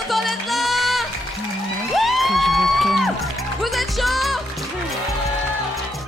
Êtes contents d'être là Vous êtes chaud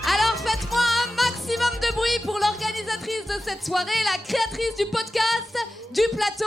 Alors faites-moi un maximum de bruit pour l'organisatrice de cette soirée, la créatrice du podcast, du plateau,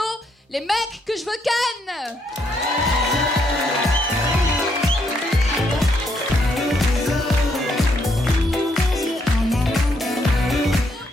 les mecs que je veux ken.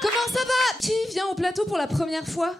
Comment ça va? Qui vient au plateau pour la première fois?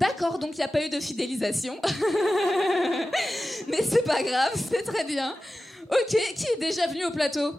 D'accord, donc il n'y a pas eu de fidélisation. Mais c'est pas grave, c'est très bien. Ok, qui est déjà venu au plateau?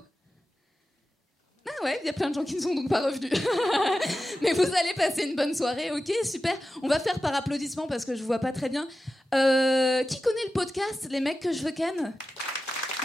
Ah ouais, il y a plein de gens qui ne sont donc pas revenus. Mais vous allez passer une bonne soirée, ok, super. On va faire par applaudissement parce que je vois pas très bien. Euh, qui connaît le podcast Les mecs que je veux ken?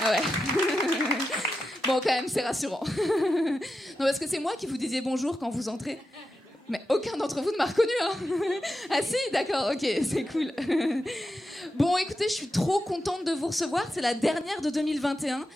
Ah ouais. Bon, quand même, c'est rassurant. non, parce que c'est moi qui vous disiez bonjour quand vous entrez. Mais aucun d'entre vous ne m'a reconnu, hein Ah si, d'accord, ok, c'est cool. Bon, écoutez, je suis trop contente de vous recevoir. C'est la dernière de 2021.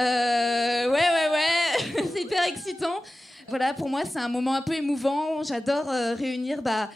Euh, ouais, ouais, ouais, c'est hyper excitant. Voilà, pour moi, c'est un moment un peu émouvant. J'adore euh, réunir bah,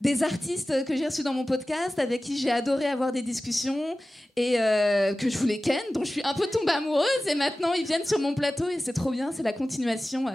des artistes que j'ai reçus dans mon podcast, avec qui j'ai adoré avoir des discussions et euh, que je voulais ken, dont je suis un peu tombée amoureuse. Et maintenant, ils viennent sur mon plateau et c'est trop bien. C'est la continuation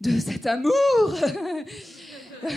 de cet amour.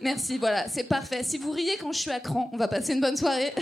Merci, voilà, c'est parfait. Si vous riez quand je suis à cran, on va passer une bonne soirée.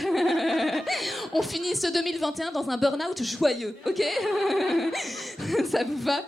on finit ce 2021 dans un burn-out joyeux, ok? Ça vous va?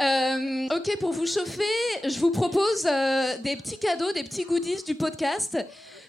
Euh, ok, pour vous chauffer, je vous propose euh, des petits cadeaux, des petits goodies du podcast.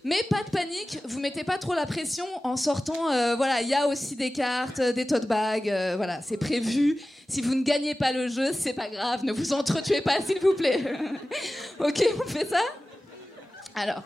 Mais pas de panique, vous mettez pas trop la pression en sortant. euh, voilà, il y a aussi des cartes, euh, des tote bags. euh, voilà, c'est prévu. Si vous ne gagnez pas le jeu, c'est pas grave. Ne vous entretuez pas, s'il vous plaît. ok, on fait ça? Alors,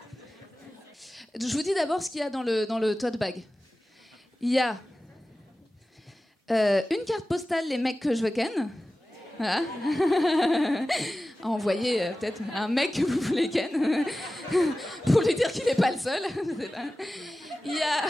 je vous dis d'abord ce qu'il y a dans le dans le tote bag. Il y a une carte postale, les mecs que je veux ken. Voilà. envoyer euh, peut-être un mec que vous voulez ken pour lui dire qu'il n'est pas le seul. Il y a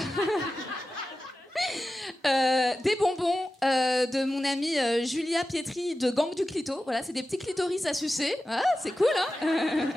euh, des bonbons euh, de mon amie Julia Pietri de Gang du Clito. Voilà, c'est des petits clitoris à sucer. Ah, c'est cool, hein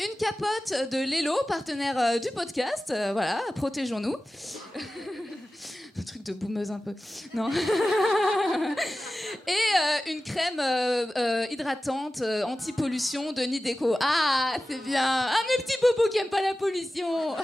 Une capote de Lelo, partenaire du podcast. Voilà, protégeons-nous. Un truc de boumeuse un peu. Non. Et euh, une crème euh, euh, hydratante anti-pollution de Nideco. Ah, c'est bien. Ah, mes petits bobos qui aiment pas la pollution.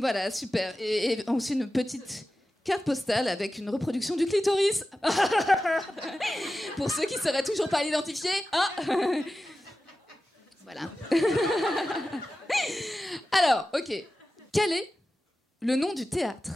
Voilà, super. Et, et aussi une petite carte postale avec une reproduction du clitoris. Pour ceux qui seraient toujours pas l'identifier. Ah. voilà. Alors, ok. Quel est le nom du théâtre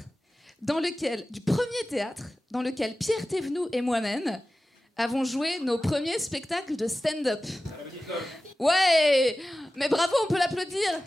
dans lequel, du premier théâtre dans lequel Pierre Thévenoud et moi-même avons joué nos premiers spectacles de stand-up. Ouais, mais bravo, on peut l'applaudir.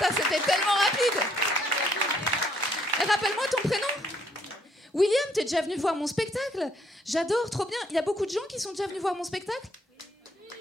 Ça, c'était tellement rapide. Rappelle-moi ton prénom. William, t'es déjà venu voir mon spectacle J'adore, trop bien. Il y a beaucoup de gens qui sont déjà venus voir mon spectacle?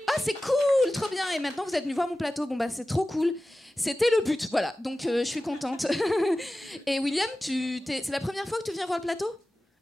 Ah, c'est cool, trop bien. Et maintenant, vous êtes venus voir mon plateau. Bon, bah, c'est trop cool. C'était le but, voilà. Donc, euh, je suis contente. Et William, tu, t'es- c'est la première fois que tu viens voir le plateau?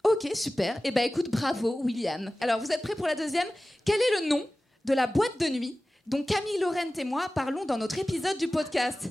Ok, super. Et ben, écoute, bravo, William. Alors, vous êtes prêts pour la deuxième? Quel est le nom de la boîte de nuit dont Camille Laurent et moi parlons dans notre épisode du podcast?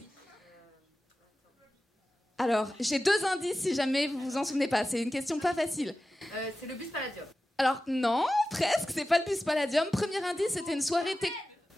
Alors, j'ai deux indices si jamais vous vous en souvenez pas. C'est une question pas facile. Euh, c'est le bus Palladium. Alors, non, presque, c'est pas le bus Palladium. Premier indice, c'était une soirée.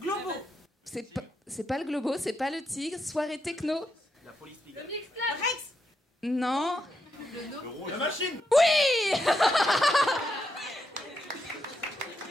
Globo. C'est pas, c'est pas le Globo, c'est pas le Tigre. Soirée techno. Le Mixclub. Rex. Non. La machine Oui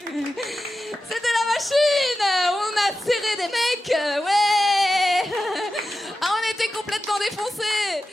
C'était la machine On a serré des mecs Ouais Ah, on était complètement défoncés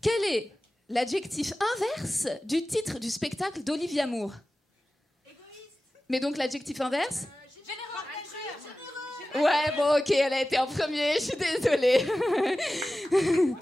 Quel est l'adjectif inverse du titre du spectacle d'Olivia Moore Mais donc l'adjectif inverse? Ouais, bon, ok, elle a été en premier, je suis désolée.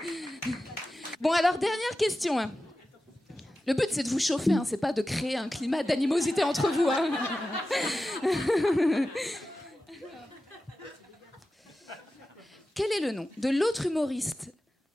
bon, alors, dernière question. Hein. Le but, c'est de vous chauffer, hein, c'est pas de créer un climat d'animosité entre vous. Hein. Quel est le nom de l'autre humoriste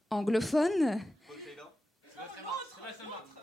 anglophone?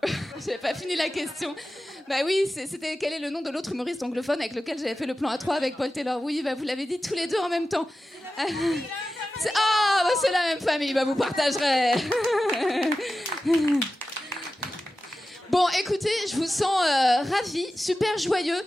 J'avais pas fini la question. Bah oui, c'était quel est le nom de l'autre humoriste anglophone avec lequel j'avais fait le plan A3 avec Paul Taylor? Oui, bah vous l'avez dit tous les deux en même temps. Ah, bah c'est la même famille, bah vous partagerez. bon, écoutez, je vous sens euh, ravi, super joyeux.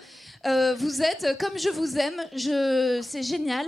Euh, vous êtes comme je vous aime, je... c'est génial.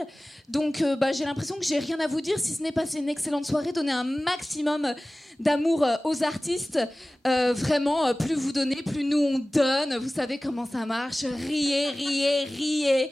Donc euh, bah, j'ai l'impression que j'ai rien à vous dire si ce n'est passer une excellente soirée, donner un maximum d'amour euh, aux artistes. Euh, vraiment, plus vous donnez, plus nous on donne. Vous savez comment ça marche. Riez, riez, riez.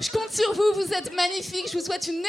Je compte sur vous, vous êtes magnifiques. Je vous souhaite une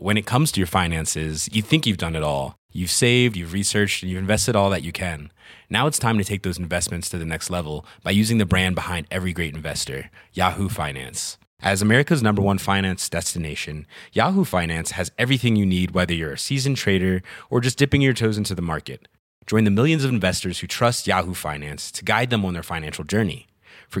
When it comes to your finances, you think you've done it all. You've saved, you've researched, and you've invested all that you can. Now it's time to take those investments to the next level by using the brand behind every great investor, Yahoo Finance. As America's number one finance destination, Yahoo Finance has everything you need, whether you're a seasoned trader or just dipping your toes into the market. Join the millions of investors who trust Yahoo Finance to guide them on their financial journey. For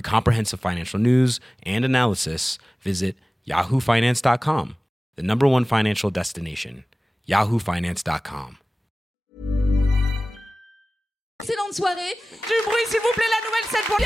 comprehensive financial news and analysis, visit yahoofinance.com, the number one financial destination, yahoofinance.com. Excellente soirée. Du bruit, s'il vous plaît, la nouvelle scène pour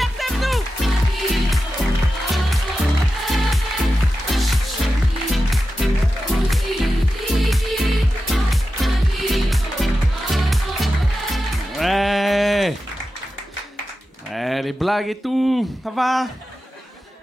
les blagues et tout, ça va?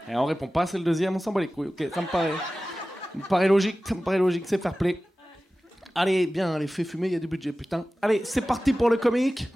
Et on répond pas, c'est le deuxième, on s'en bat les couilles. Ok, ça me paraît, me paraît logique, ça me paraît logique, c'est fair play. Allez, bien, allez, fais fumer, il y a du budget, putain. Allez, c'est parti pour le comique.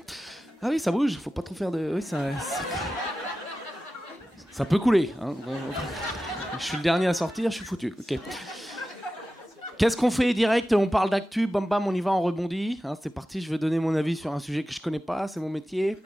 Ah oui, ça bouge, faut pas trop faire de... Oui, ça... Ça peut couler. Hein. Je suis le dernier à sortir, je suis foutu. Ok. Qu'est-ce qu'on fait direct? On parle d'actu, bam bam, on y va, on rebondit. Hein, c'est parti, je vais donner mon avis sur un sujet que je connais pas, c'est mon métier.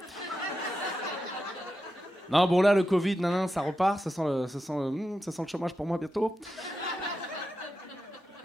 Non, bon là, le Covid, nan, ça repart, ça sent, le, ça, sent hmm, ça sent le chômage pour moi bientôt.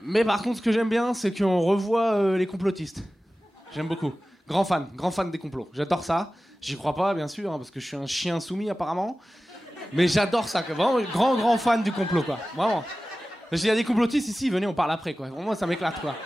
Mais par contre, ce que j'aime bien, c'est qu'on revoit euh, les complotistes. J'aime beaucoup. Grand fan, grand fan des complots. J'adore ça. J'y crois pas, bien sûr, hein, parce que je suis un chien soumis apparemment. Mais j'adore ça, vraiment, grand, grand fan du complot, quoi. Vraiment. Il y a des complotistes ici, venez, on parle après, quoi. Vraiment, ça m'éclate, quoi.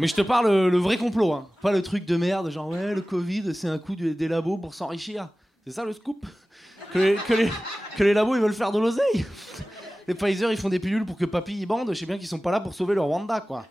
Mais je te parle le, le vrai complot, hein. Pas le truc de merde, genre, ouais, le Covid, c'est un coup des labos pour s'enrichir. C'est ça le scoop? Que les, que, les, que les labos, ils veulent faire de l'oseille Les Pfizer, ils font des pilules pour que papy y bande. Je sais bien qu'ils sont pas là pour sauver le Rwanda, quoi.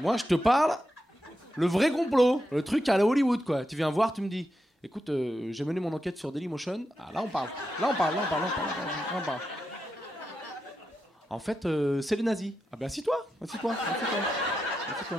Moi, je te parle le vrai complot, le truc à la Hollywood, quoi. Tu viens voir, tu me dis, écoute, euh, j'ai mené mon enquête sur Dailymotion. Ah, là, on parle. Là, on parle, là, on parle, là, on parle, là, on parle. Là, on parle. En fait, euh, c'est les nazis. Ah ben assis-toi, assis-toi, assis-toi.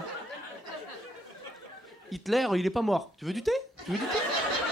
Hitler, il est pas mort. Tu veux du thé? Tu veux du thé?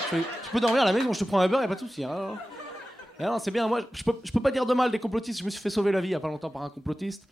Tu peux dormir à la maison, je te prends un beurre, y a pas de souci. hein. Non, c'est bien, moi, je peux, peux pas dire de mal des complotistes. Je me suis fait sauver la vie il y a pas longtemps par un complotiste.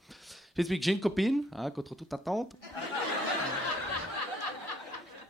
J'explique, j'ai une copine, hein, contre toute attente.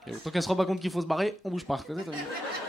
Et autant qu'elle se rend pas compte qu'il faut se barrer, on bouge pas.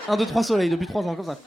Un, deux, trois soleils depuis trois ans, comme ça.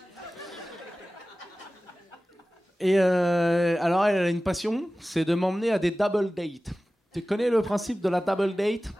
Et euh, alors, elle a une passion, c'est de m'emmener à des double dates. Tu connais le principe de la double date?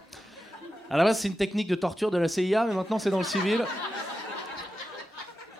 À la base, c'est une technique de torture de la CIA, mais maintenant, c'est dans le civil.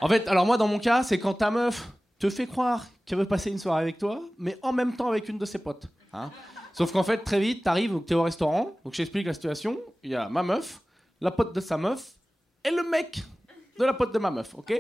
En fait, alors moi, dans mon cas, c'est quand ta meuf te fait croire qu'elle veut passer une soirée avec toi, mais en même temps avec une de ses potes. hein. Sauf qu'en fait, très vite, t'arrives, t'es au restaurant, donc j'explique la situation. Il y a ma meuf, la pote de sa meuf, et le mec de la pote de ma meuf, ok?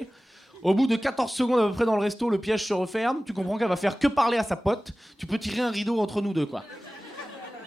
Au bout de 14 secondes à peu près dans le resto, le piège se referme, tu comprends qu'elle va faire que parler à sa pote, tu peux tirer un rideau entre nous deux, quoi.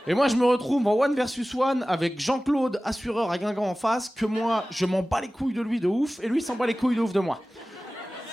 Et moi, je me retrouve en one versus one avec Jean-Claude, assureur à Guingamp en face, que moi, je m'en bats les couilles de lui de ouf, et lui s'en bat les couilles de ouf de moi.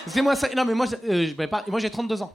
C'est moi ça. Non, mais moi, euh, je- j'ai 32 ans.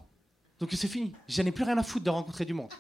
Donc c'est fini. J'en ai plus rien à foutre de rencontrer du monde.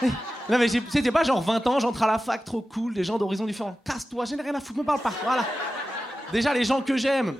Non, mais c'était pas genre 20 ans, j'entre à la fac, trop cool, des gens d'horizons différents. Casse-toi, j'en ai rien à foutre, me parle pas. Voilà. Déjà, les gens que j'aime,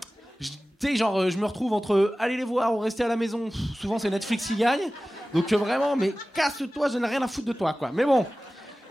tu sais, genre, euh, je me retrouve entre aller les voir ou rester à la maison. Souvent, c'est Netflix qui gagne. Donc, euh, vraiment, mais casse-toi, je n'ai rien à foutre de toi, quoi. Mais bon.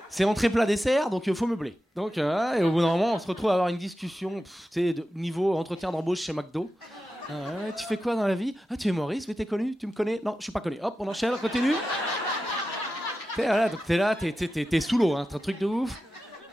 C'est entrée plat dessert, donc il faut meubler. Donc, euh, et au bout d'un moment, on se retrouve à avoir une discussion, tu sais, niveau entretien d'embauche chez McDo. Ah tu fais quoi dans la vie? Ah, tu es Maurice, mais t'es connu Tu me connais? Non, je suis pas connu. Hop, on enchaîne, on continue. T'es voilà, donc t'es là, t'es, sous l'eau, hein, un truc de ouf.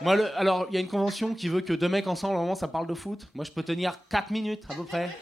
Moi, alors, il y a une convention qui veut que deux mecs ensemble, moment, ça parle de foot. Moi, je peux tenir 4 minutes, à peu près.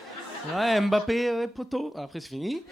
Ouais, Mbappé, euh, poteau. Après, c'est fini.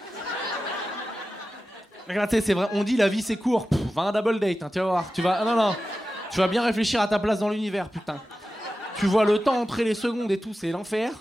Regarde, tu sais, c'est vrai, on dit la vie c'est court. Pff, va un double date, hein, tu vas voir. Tu vas, ah, non, non. Tu vas bien réfléchir à ta place dans l'univers, putain. Tu vois le temps entrer les secondes et tout, c'est l'enfer.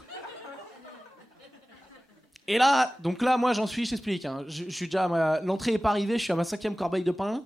Et là, donc là, moi j'en suis, je t'explique. hein. Je, suis déjà, l'entrée est pas arrivée, je suis à ma cinquième corbeille de pain.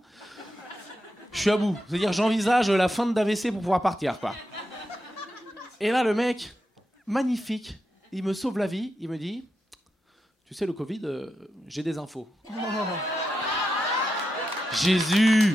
Je suis à bout. C'est-à-dire, j'envisage la fin d'AVC pour pouvoir partir, quoi. Et là, le mec, magnifique, il me sauve la vie. Il me dit, tu sais, le Covid, euh, j'ai des infos. Jésus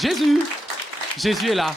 Jésus Jésus est là.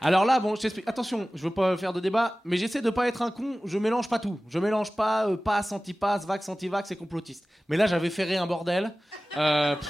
Alors là, bon, je t'explique. Attention, je veux pas faire de débat, mais j'essaie de pas être un con. Je mélange pas tout. Je mélange pas euh, passe, anti-passe, vax, anti-vax et complotiste. Mais là, j'avais ferré un bordel. Euh, pff,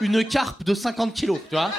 une carpe de 50 kilos, tu vois.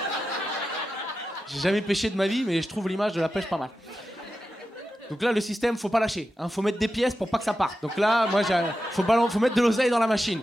J'ai jamais pêché de ma vie, mais je trouve l'image de la pêche pas mal. Donc là, le système, faut pas lâcher. Hein, faut mettre des pièces pour pas que ça parte. Donc là, moi, faut, faut mettre de l'oseille dans la machine.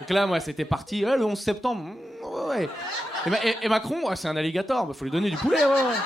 Donc là, moi, c'était parti. Ouais, le 11 septembre, mm, ouais. Et, Ma- et- et Macron, ouais, c'est un alligator, bah, faut lui donner du poulet, ouais, ouais.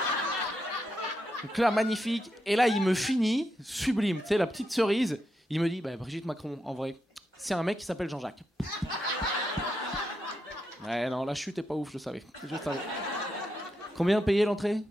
Donc là, magnifique. Et là, il me finit, sublime. Tu sais, la petite cerise. Il me dit, bah, Brigitte Macron, en vrai, c'est un mec qui s'appelle Jean-Jacques. Ouais, non, la chute est pas ouf, je savais. Savais. Combien payé l'entrée?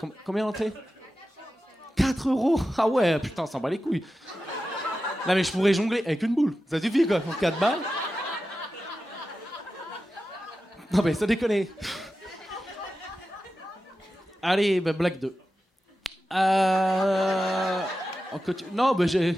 Com- Combien l'entrée? 4 euros Ah ouais, putain, ça en bat les couilles. Non, mais je pourrais jongler avec une boule. Ça suffit, quoi, pour 4 balles. Non, mais ça déconne. Allez, bah, blague 2. Euh... on continue- Non, bah j'ai.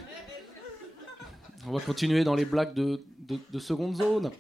On va continuer dans les blagues de, de, de seconde zone.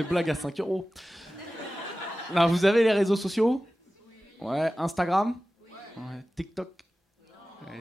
Les blagues à 5 euros. Là, vous avez les réseaux sociaux? Ouais, Instagram? Ouais, TikTok?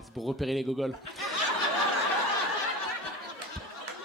C'est pour repérer les gogoles.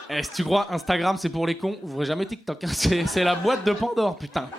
Eh, si tu crois Instagram c'est pour les cons, ouvrez jamais TikTok. hein. C'est, la boîte de Pandore, putain.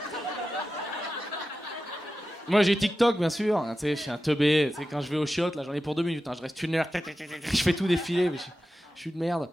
Moi j'ai TikTok bien sûr, hein, je suis un teubé, quand je vais au chiottes, là j'en ai pour deux minutes, hein, je reste une heure, je fais tout défiler, mais je suis de merde.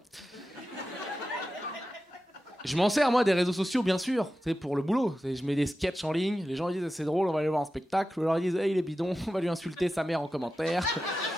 Je m'en sers moi des réseaux sociaux bien sûr, sais, pour le boulot. Je mets des sketchs en ligne, les gens disent c'est drôle, on va aller voir un spectacle, alors ils disent hey, il est bidon, on va lui insulter sa mère en commentaire.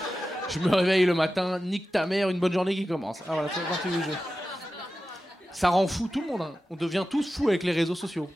Je me réveille le matin, nique ta mère, une bonne journée qui commence. Ah voilà, c'est parti du jeu. Ça rend fou tout le monde. hein. On devient tous fous avec les réseaux sociaux.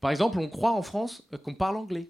Par exemple, on croit en France euh, qu'on parle anglais.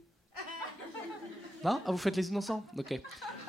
Non? Ah, vous faites les innocents Ok.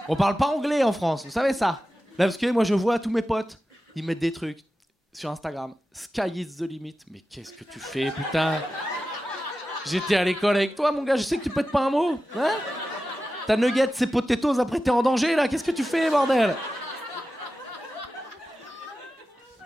On parle pas anglais en France, vous savez ça? Là, parce que moi, je vois tous mes potes, ils mettent des trucs sur Instagram. Sky is the limit. Mais qu'est-ce que tu fais, putain? J'étais à l'école avec toi, mon gars, je sais que tu pètes pas un mot. Hein? Ta nugget, c'est potatoes, après t'es en danger, là. Qu'est-ce que tu fais, bordel?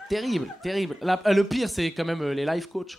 Terrible, terrible. Euh, le pire, c'est quand même euh, les life coachs.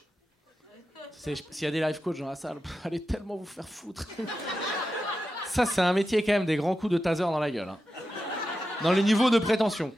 C'est- S'il y a des life coachs dans la salle, allez tellement vous faire foutre. Ça, c'est un métier quand même des grands coups de taser dans la gueule. hein. Dans les niveaux de prétention.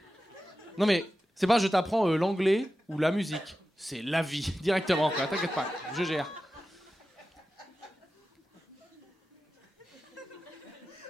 Non mais, c'est pas je t'apprends euh, l'anglais ou la musique. C'est la vie, directement, quoi. T'inquiète pas, je gère.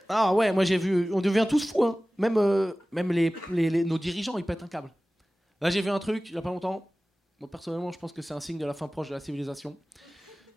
Ah ouais, moi j'ai vu, on devient tous fous, hein. Même, euh, même les, les- les- nos dirigeants, ils pètent un câble. Là, j'ai vu un truc il y a pas longtemps. Moi, personnellement, je pense que c'est un signe de la fin proche de la civilisation.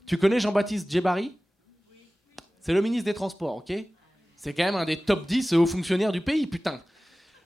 Tu connais Jean-Baptiste Djebari? C'est le ministre des Transports, ok? C'est quand même un des top 10 hauts fonctionnaires du pays, putain.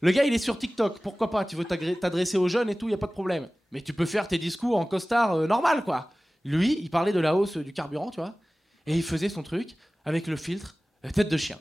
Le gars, il est sur TikTok, pourquoi pas? Tu veux t'adresser aux jeunes et tout, y a pas de problème. Mais tu peux faire tes discours en costard euh, normal, quoi. Lui, il parlait de la hausse du carburant, tu vois, et il faisait son truc avec le filtre tête de chien.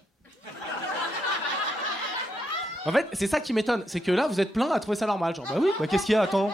En fait, c'est ça qui m'étonne, c'est que là, vous êtes plein à trouver ça normal. Genre, bah oui, bah qu'est-ce qu'il y a? Attends.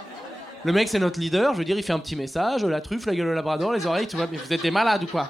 Le mec, c'est notre leader, je veux dire, il fait un petit message, la truffe, la gueule au labrador, les oreilles, tu vois, mais vous êtes des malades ou quoi?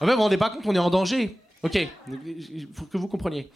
En fait, vous vous rendez pas compte, on est en danger. Ok, il faut que vous compreniez.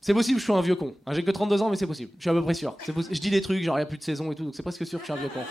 C'est possible je sois un vieux con. Hein, J'ai que 32 ans, mais c'est possible. Je suis à peu près sûr. Je dis des trucs, genre, il n'y a plus de saison et tout, donc c'est presque sûr que je suis un vieux con.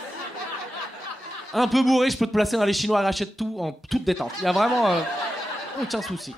Un peu bourré, je peux te placer dans les Chinois rachètent tout en toute détente. Il y a vraiment euh, aucun souci.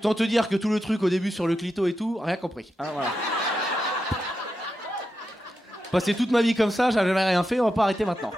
Tant te dire que tout le truc au début sur le clito et tout, rien compris. Hein, voilà. Passer toute ma vie comme ça, j'avais rien fait, on va pas arrêter maintenant.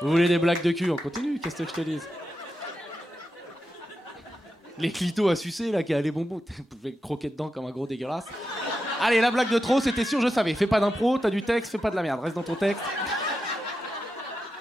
Vous voulez des blagues de cul On continue, qu'est-ce que je te dis Les clitos à sucer, là, qui a les bonbons, vous pouvez croquer dedans comme un gros dégueulasse. Allez, la blague de trop, c'était sûr, je savais. Fais pas d'impro, t'as du texte, fais pas de la merde, reste dans ton texte.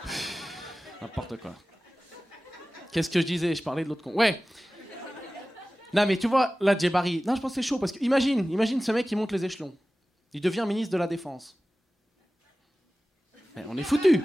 N'importe quoi. Qu'est-ce que je disais? Je parlais de l'autre con. Ouais. Non, mais tu vois, là, Djebari. Non, je pense c'est chaud parce que imagine, imagine ce mec qui monte les échelons. Il devient ministre de la Défense. On est foutu.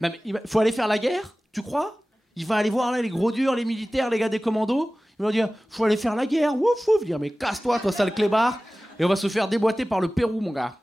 Non, mais faut aller faire la guerre, tu crois? Il va aller voir là les gros durs, les militaires, les gars des commandos. Il va dire faut aller faire la guerre. Ouf, ouf. Dire mais casse-toi, toi, sale clébard. Et on va se faire déboîter par le Pérou, mon gars.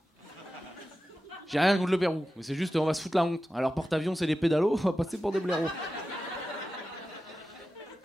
J'ai rien contre le Pérou, mais c'est juste on va se foutre la honte. Alors porte-avions, c'est des pédalos, on va passer pour des blaireaux.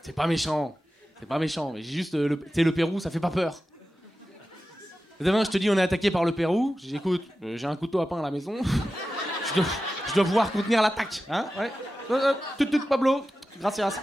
C'est pas méchant. C'est pas méchant, mais j'ai juste. euh, le- le Pérou, ça fait pas peur. Demain, je te dis, on est attaqué par le Pérou. Je dis, écoute, euh, j'ai un couteau à pain à la maison. je, dois, pouvoir contenir l'attaque. Hein. Euh, euh, tout, tout, Pablo. Gracias.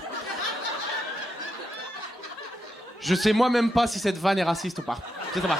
Je sais moi-même pas si cette vanne est raciste ou pas. Je sais pas.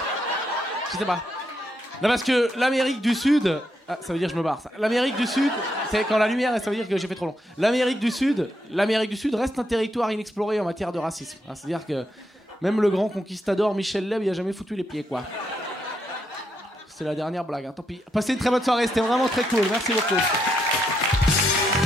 Je sais pas. Non, parce que l'Amérique du Sud. Ah, ça veut dire que je me barre, ça. L'Amérique du Sud, c'est quand la lumière, ça veut dire que j'ai fait trop long. L'Amérique du Sud, l'Amérique du Sud reste un territoire inexploré en matière de racisme. Hein, C'est-à-dire que même le grand conquistador Michel Leb, il a jamais foutu les pieds, quoi. C'est la dernière blague, hein, tant pis. Passez une très bonne soirée, c'était vraiment très cool. Merci beaucoup.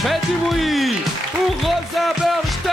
Faites du bruit pour Rosa Bernstein.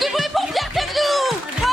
Du bruit pour Pierre Thévenoud Ouais.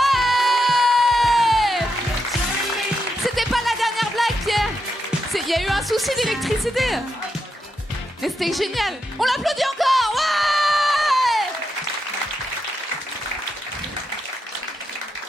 C'était pas la dernière blague, Pierre. Il y a eu un souci d'électricité. Mais c'était génial. On l'applaudit encore. Ouais.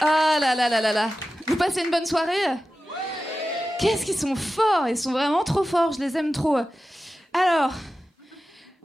Ah là là là là là. Vous passez une bonne soirée Qu'est-ce qu'ils sont forts Ils sont vraiment trop forts, je les aime trop. Alors,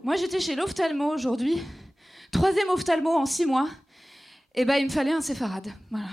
moi j'étais chez l'ophtalmo aujourd'hui. Troisième ophtalmo en six mois. Et ben il me fallait un séfarade. Voilà.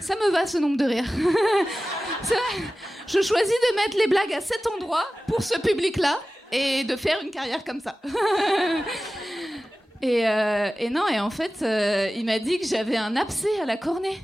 Ça me va ce nombre de rires. Vrai. Je choisis de mettre les blagues à cet endroit pour ce public-là et de faire une carrière comme ça. et, euh, et non, et en fait, euh, il m'a dit que j'avais un abcès à la cornée.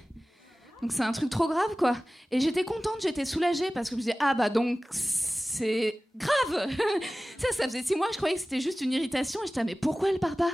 Donc c'est un truc trop grave, quoi. Et j'étais contente, j'étais soulagée parce que je me disais, ah bah donc c'est grave. ça, ça faisait six mois, je croyais que c'était juste une irritation. Et j'étais, ah, mais pourquoi elle part pas?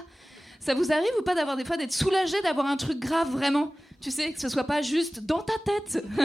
Ça vous arrive ou pas d'avoir des fois d'être soulagée d'avoir un truc grave vraiment? Tu sais, que ce soit pas juste dans ta tête.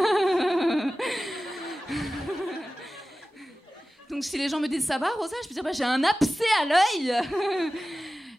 Donc si les gens me disent ça va, Rosa, je peux dire bah, j'ai un abcès à l'œil.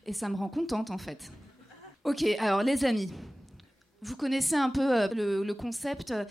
Et ça me rend contente en fait. Ok, alors les amis, vous connaissez un peu euh, le, concept. euh,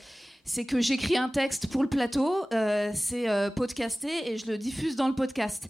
c'est que j'écris un texte pour le plateau, euh, c'est podcasté et je le diffuse dans le podcast.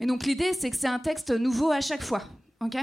Mais donc l'idée, c'est que c'est un texte nouveau à chaque fois. Ok?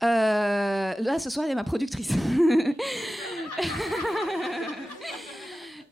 Là, ce soir, y a ma productrice.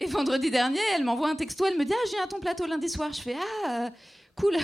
et vendredi dernier, elle m'envoie un texto, elle me dit Ah, viens à ton plateau lundi soir. Je fais Ah, cool.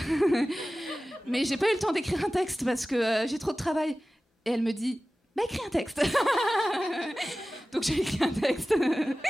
Mais j'ai pas eu le temps d'écrire un texte parce que j'ai trop de travail. Et elle me dit Bah, écris un texte. Donc j'ai écrit un texte.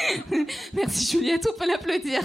Merci Juliette, on peut l'applaudir.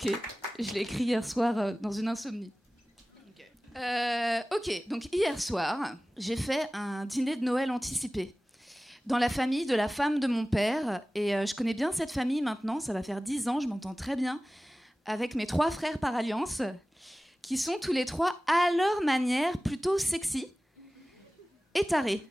ok, je l'ai écrit hier soir euh, dans une insomnie. Euh, ok, donc hier soir, j'ai fait un dîner de Noël anticipé dans la famille de la femme de mon père. Et euh, je connais bien cette famille maintenant, ça va faire dix ans, je m'entends très bien avec mes trois frères par alliance, qui sont tous les trois à leur manière plutôt sexy et tarés.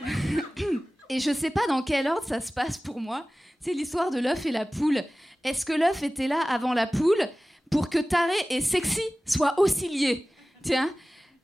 et je sais pas dans quel ordre ça se passe pour moi. C'est l'histoire de l'œuf et la poule. Est-ce que l'œuf était là avant la poule pour que taré et sexy soient aussi liés? Tiens,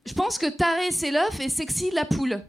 je pense que taré c'est l'œuf et sexy la poule.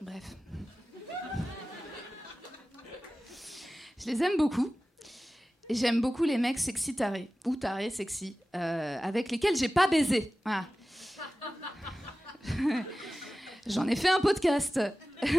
Bref. Je les aime beaucoup. J'aime beaucoup les mecs sexy tarés, ou tarés sexy, euh, avec lesquels j'ai pas baisé. Voilà. J'en ai fait un podcast.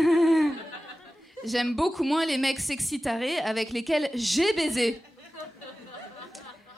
J'aime beaucoup moins les mecs sexy tarés avec lesquels j'ai baisé.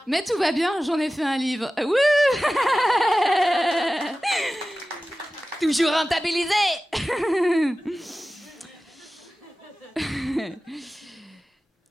Mais tout va bien, j'en ai fait un livre. Wouh Toujours rentabilisé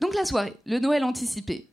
Donc la soirée, le Noël anticipé.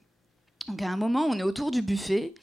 Donc à un moment, on est autour du buffet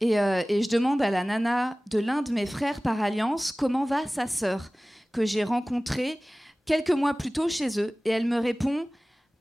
Et, euh, et je demande à la nana de l'un de mes frères par alliance comment va sa sœur, que j'ai rencontrée quelques mois plus tôt chez eux. Et elle me répond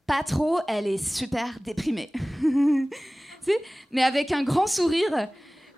Pas trop, elle est super déprimée. Mais avec un grand sourire.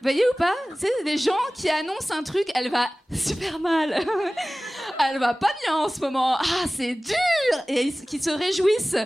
Voyez ou pas C'est des gens qui annoncent un truc, elle va super mal. elle va pas bien en ce moment. Ah, c'est dur Et qui se réjouissent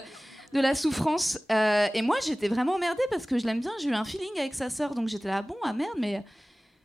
de la souffrance. Euh, et moi, j'étais vraiment emmerdée parce que je l'aime bien. J'ai eu un feeling avec sa sœur, donc j'étais là, bon, ah merde, mais,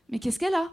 mais qu'est-ce qu'elle a?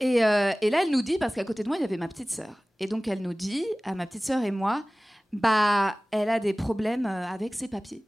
Et, euh, et là, elle nous dit, parce qu'à côté de moi, il y avait ma petite sœur. Et donc, elle nous dit, à ma petite sœur et moi, bah, elle a des problèmes euh, avec ses papiers.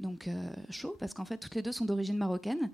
Donc, chaud, parce qu'en fait, toutes les deux sont d'origine marocaine.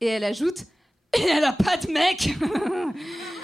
Et elle ajoute, et elle a pas de mec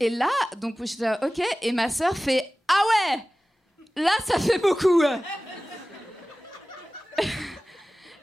Et là, donc je dis ok, et ma sœur fait ah ouais, là ça fait beaucoup.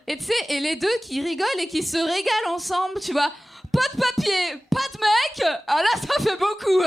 et tu sais, et les deux qui rigolent et qui se régalent ensemble, tu vois, pas de papier, pas de mec, ah là ça fait beaucoup.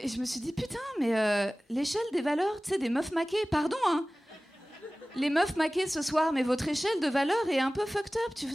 Et je me suis dit putain, mais euh, l'échelle des valeurs, tu sais, des meufs maquées, pardon, hein. Les meufs maquées ce soir, mais votre échelle de valeur est un peu fucked up. Tu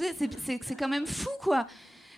c'est quand même fou, quoi.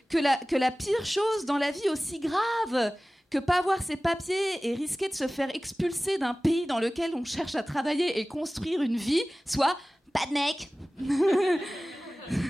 Que la, que la pire chose dans la vie aussi grave que pas avoir ses papiers et risquer de se faire expulser d'un pays dans lequel on cherche à travailler et construire une vie, soit pas de mec.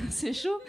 c'est chaud.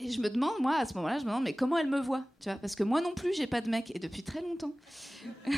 Et je me demande, moi, à ce moment-là, je me demande, mais comment elle me voit tu vois Parce que moi non plus, j'ai pas de mec, et depuis très longtemps.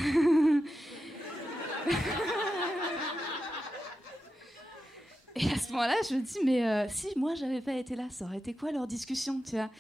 Et à ce moment-là, je me dis, mais euh, si moi j'avais pas été là, ça aurait été quoi leur discussion, tu vois?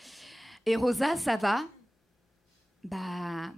Et Rosa, ça va? Bah,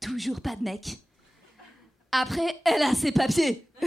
toujours pas de mec. Après, elle a ses papiers.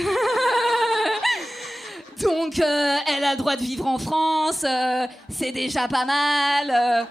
Donc, euh, elle a le droit de vivre en France, euh, c'est déjà pas mal.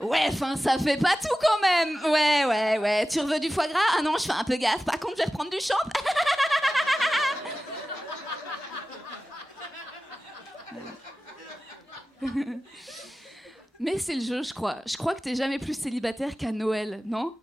Ouais, enfin, ça fait pas tout quand même. Ouais, ouais, ouais. Tu veux du foie gras? Ah non, je fais un peu gaffe. Par contre, je vais reprendre du champ. Mais c'est le jeu, je crois. Je crois que t'es jamais plus célibataire qu'à Noël, non?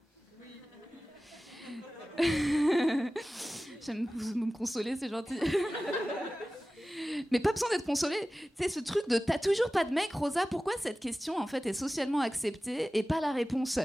J'aime vous me consoler, c'est gentil. Mais pas besoin d'être consolé. Tu sais, ce truc de t'as toujours pas de mec, Rosa, pourquoi cette question en fait est socialement acceptée et pas la réponse?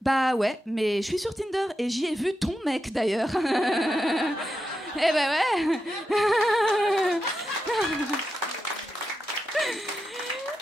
Bah ouais, mais je suis sur Tinder et j'y ai vu ton mec d'ailleurs. eh ben ouais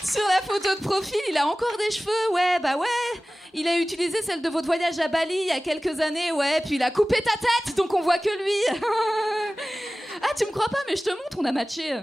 Sur la photo de profil, il a encore des cheveux, ouais, bah ouais. Il a utilisé celle de votre voyage à Bali il y a quelques années, ouais, puis il a coupé ta tête, donc on voit que lui. ah, tu me crois pas, mais je te montre, on a matché.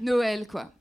Noël, quoi.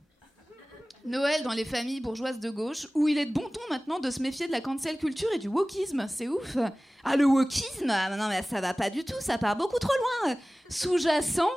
Noël dans les familles bourgeoises de gauche, où il est de bon ton maintenant de se méfier de la cancel culture et du wokisme, c'est ouf. Ah, le wokisme? Ah, Non, mais ça va pas du tout, ça part beaucoup trop loin. Sous-jacent,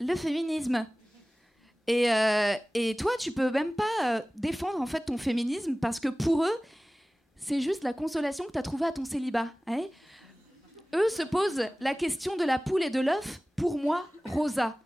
le féminisme. Et, euh, et toi, tu peux même pas euh, défendre en fait ton féminisme parce que pour eux, c'est juste la consolation que tu as trouvée à ton célibat. hein. eux se posent la question de la poule et de l'œuf. Pour moi, Rosa.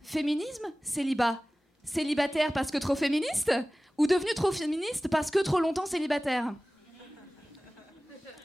Féminisme, célibat. Célibataire parce que trop féministe Ou devenu trop féministe parce que trop longtemps célibataire?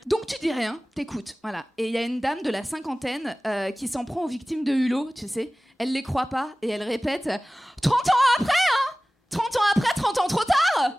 Donc tu dis rien, t'écoutes, voilà. Et il y a une dame de la cinquantaine euh, qui s'en prend aux victimes de Hulot, tu sais. Elle les croit pas et elle répète 30 ans après, hein 30 ans après, 30 ans trop tard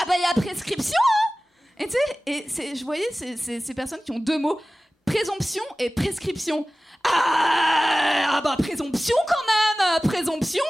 Ah bah il y a prescription, hein Et tu sais, et je voyais ces, personnes qui ont deux mots, présomption et prescription. Ah, ah bah présomption quand même, présomption.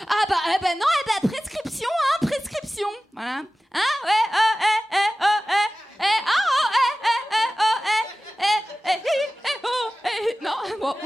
Ah bah, ben non, eh ben prescription, hein, prescription. Voilà. Hein, ouais, oh, eh, eh, oh, eh, ah, bon.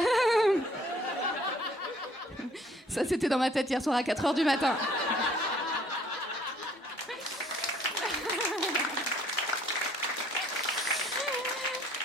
Ça, c'était dans ma tête hier soir à 4h du matin.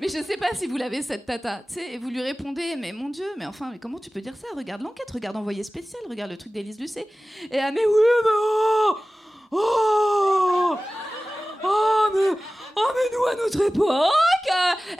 Mais je sais pas si vous l'avez cette tata, tu sais, et vous lui répondez, mais mon Dieu, mais enfin, mais comment tu peux dire ça? Regarde l'enquête, regarde Envoyé spécial, regarde le truc d'Élise Lucet. Et ah mais oui, mais oh Oh Oh mais Oh, mais nous, à notre époque,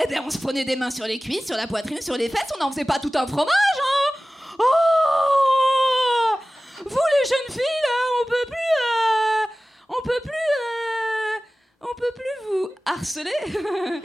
eh ben, on se prenait des mains sur les cuisses, sur la poitrine, sur les fesses, on n'en faisait pas tout un fromage, hein Oh Vous, les jeunes filles, on peut plus. Euh, on peut plus. Euh, on peut plus vous harceler.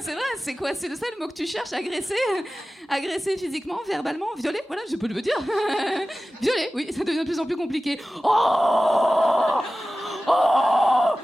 c'est vrai, c'est quoi C'est le seul mot que tu cherches Agresser Agresser physiquement, verbalement, violer? Voilà, je peux le dire. violer, oui, ça devient de plus en plus compliqué. Oh Oh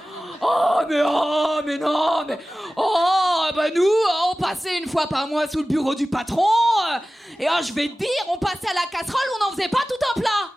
Oh, mais oh, mais non, mais. Oh, bah nous, on passait une fois par mois sous le bureau du patron. euh, Et oh, je vais te dire, on passait à la casserole, on n'en faisait pas tout un plat.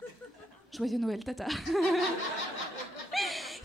Joyeux Noël, tata.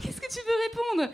Qu'est-ce que tu veux répondre?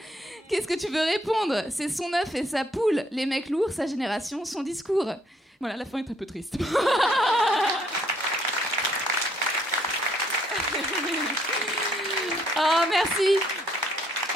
Qu'est-ce que tu veux répondre? C'est son œuf et sa poule, les mecs lourds, sa génération, son discours. Voilà, la fin est un peu triste. oh, merci.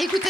Écoutez,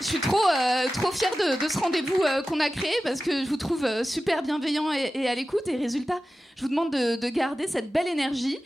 je suis trop, euh, trop fière de, de ce rendez-vous euh, qu'on a créé parce que je vous trouve euh, super bienveillant et, et à l'écoute. Et résultat, je vous demande de, de garder cette belle énergie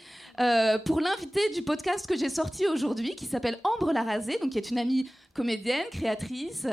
pour l'invité du podcast que j'ai sorti aujourd'hui, qui s'appelle Ambre Larasé, donc qui est une amie comédienne, créatrice,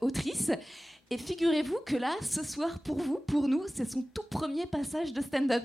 autrice. Et figurez-vous que là, ce soir, pour vous, pour nous, c'est son tout premier passage de stand-up.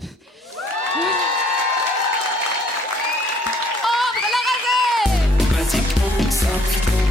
Ambre Larasé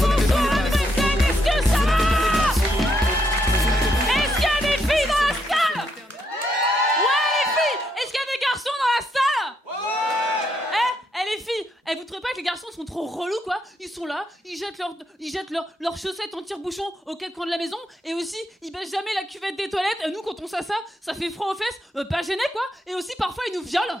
eh, vous trouvez pas que les garçons sont trop relous, quoi? Ils sont là, ils jettent leurs ils jettent leurs leurs chaussettes en tire-bouchon au quatre coins de la maison, et aussi, ils baissent jamais la cuvette des toilettes, et nous, quand on sait ça, ça fait froid aux fesses, euh, pas gêné, quoi Et aussi, parfois, ils nous violent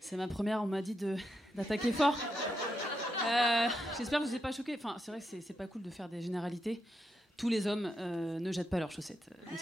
C'est ma première, on m'a dit d'attaquer fort. Euh, J'espère que je vous ai pas choqué. Enfin, c'est vrai que c'est c'est pas cool de faire des généralités. Tous les hommes euh, ne jettent pas leurs chaussettes. euh.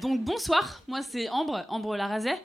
Donc bonsoir, moi c'est Ambre, Ambre Larrazet.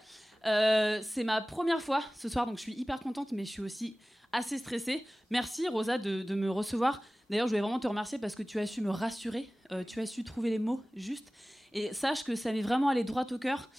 Euh, c'est ma première fois ce soir, donc je suis hyper contente, mais je suis aussi assez stressée. Merci Rosa de, me recevoir. D'ailleurs, je voulais vraiment te remercier parce que tu as su me rassurer, euh, tu as su trouver les mots justes. Et sache que ça m'est vraiment allé droit au cœur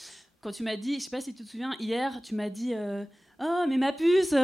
quand tu m'as dit, je sais pas si tu te souviens, hier, tu m'as dit euh, Oh, mais ma puce Tu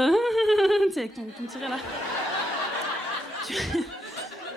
sais, avec ton, ton rire là.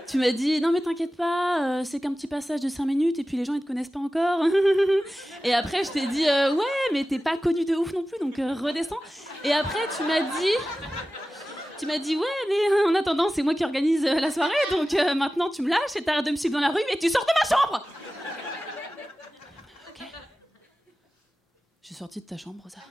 Tu m'as dit Non, mais t'inquiète pas, euh, c'est qu'un petit passage de 5 minutes et puis les gens ils te connaissent pas encore. et après, je t'ai dit euh, Ouais, mais t'es pas connu de ouf non plus, donc euh, redescends. Et après, tu m'as dit. Tu m'as dit ouais mais en attendant c'est moi qui organise la soirée donc maintenant tu me lâches et t'arrêtes de me suivre dans la rue et tu sors de ma chambre Ok. Je suis sortie de ta chambre, Rosa.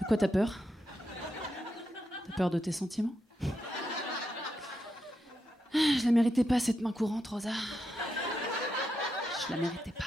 De quoi t'as peur? T'as peur de tes sentiments? Je la méritais pas, cette main courante, Rosa. Je la méritais pas.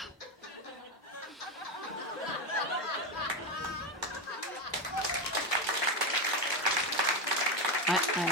Ouais, ouais.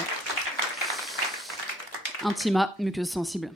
Intima, muqueuse sensible.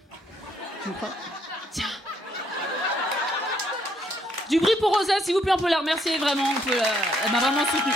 Tu crois? Tiens. Du bruit pour Rosa, s'il vous plaît, on peut la remercier vraiment. On peut la- Elle m'a vraiment soutenue.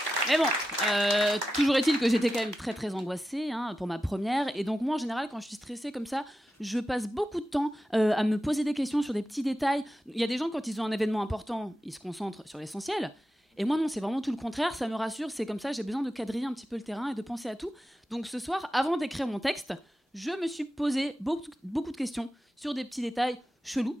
Mais bon, euh, toujours est-il que j'étais quand même très très angoissée hein, pour ma première. Et donc moi, en général, quand je suis stressée comme ça, je passe beaucoup de temps euh, à me poser des questions sur des petits détails. Il y a des gens, quand ils ont un événement important, ils se concentrent sur l'essentiel. Et moi, non, c'est vraiment tout le contraire. Ça me rassure. C'est comme ça, j'ai besoin de quadriller un petit peu le terrain et de penser à tout. Donc ce soir, avant d'écrire mon texte, je me suis posé beaucoup, beaucoup de questions sur des petits détails chelous.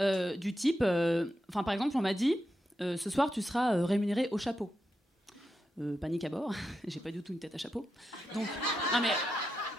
euh, du type, enfin par exemple, on m'a dit, ce soir tu seras rémunéré au chapeau. Euh, panique à bord, j'ai pas du tout une tête à chapeau. Donc, non mais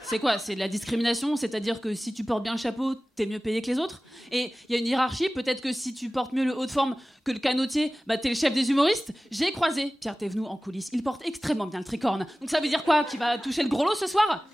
c'est quoi? C'est de la discrimination, c'est-à-dire que si tu portes bien le chapeau, t'es mieux payé que les autres? Et il y a une hiérarchie, peut-être que si tu portes mieux le haut de forme que le canotier, bah t'es le chef des humoristes. J'ai croisé Pierre Thévenoud en coulisses, il porte extrêmement bien le tricorne. Donc ça veut dire quoi? Qu'il va toucher le gros lot ce soir?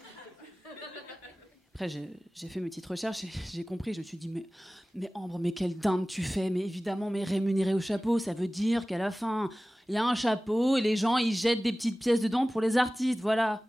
Après, j'ai fait mes petites recherches et j'ai compris. Je me suis dit, mais, mais Ambre, mais quelle dinde tu fais? Mais évidemment, mais rémunéré au chapeau, ça veut dire qu'à la fin, il y a un chapeau et les gens, ils jettent des petites pièces dedans pour les artistes, voilà.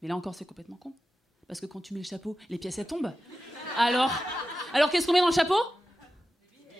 Mais là encore, c'est complètement con. Parce que quand tu mets le chapeau, les pièces, elles tombent. Alors, alors qu'est-ce qu'on met dans le chapeau?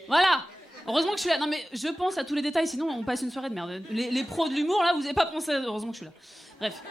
Voilà Heureusement que je suis là. Non, mais je pense à tous les détails, sinon on passe une soirée de merde. Les, pros de l'humour, là, vous n'avez pas pensé. Heureusement que je suis là. Bref.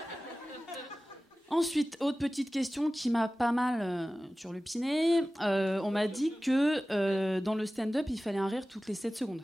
Ensuite, autre petite question qui m'a pas mal euh, turlupiné. Euh, on m'a dit que euh, dans le stand-up, il fallait un rire toutes les 7 secondes.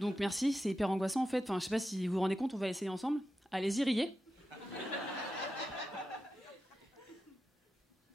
Donc merci, c'est hyper angoissant en fait. Enfin, je sais pas si vous vous rendez compte, on va essayer ensemble. Allez-y, riez.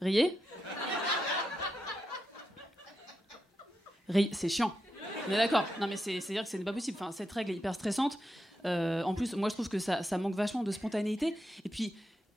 Riez. ri- c'est chiant. On d'accord. Non, mais c'est- c'est-à-dire que ce n'est pas possible. Enfin, cette règle est hyper stressante. Euh, en plus, moi, je trouve que ça, ça manque vachement de spontanéité. Et puis,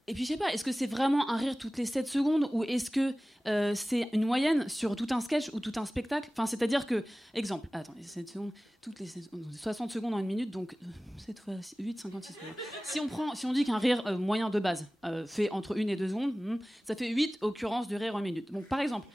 et puis je sais pas, est-ce que c'est vraiment un rire toutes les 7 secondes ou est-ce que euh, c'est une moyenne sur tout un sketch ou tout un spectacle? Enfin, c'est-à-dire que, exemple, attends, 7 secondes, toutes les 7 secondes, 60 secondes en une minute, donc euh, 7 fois 8, 56 secondes. Si on, prend, si on dit qu'un rire euh, moyen de base euh, fait entre 1 et 2 secondes, hmm, ça fait 8 occurrences de rire en minute. Donc, par exemple,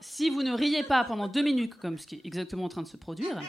si vous ne riez pas pendant 2 minutes, comme ce qui est exactement en train de se produire,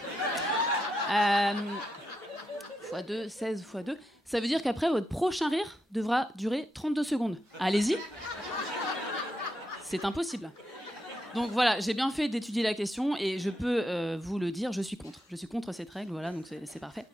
euh, x 2, 16 x 2, ça veut dire qu'après, votre prochain rire devra durer 32 secondes. Allez-y. C'est impossible. Donc voilà, j'ai bien fait d'étudier la question et je peux euh, vous le dire, je suis contre. Je suis contre cette règle, voilà, donc c'est parfait.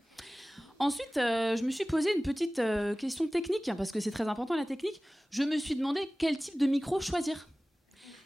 Ensuite, euh, je me suis posé une petite euh, question technique, parce que c'est très important la technique. Je me suis demandé quel type de micro choisir.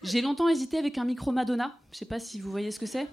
J'ai longtemps hésité avec un micro Madonna. Je sais pas si vous voyez ce que c'est.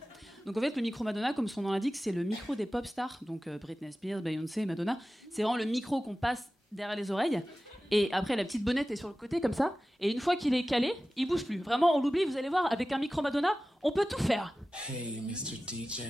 Donc en fait, le micro Madonna, comme son nom l'indique, c'est le micro des pop stars. Donc euh, Britney Spears, Beyoncé, Madonna. C'est vraiment le micro qu'on passe derrière les oreilles. Et après, la petite bonnette est sur le côté comme ça. Et une fois qu'il est calé, il bouge plus. Vraiment, on l'oublie. Vous allez voir, avec un micro Madonna, on peut tout faire. Hey, Mr. DJ.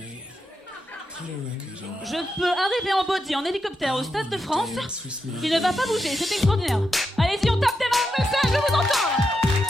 Je peux arriver en body, en hélicoptère au Stade de France. With me. Il ne va pas bouger, c'est extraordinaire. Allez-y, on tape des mains message, je vous entends.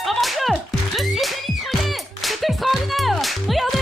Oh mon dieu, je suis délitrouillé, c'est extraordinaire. Regardez,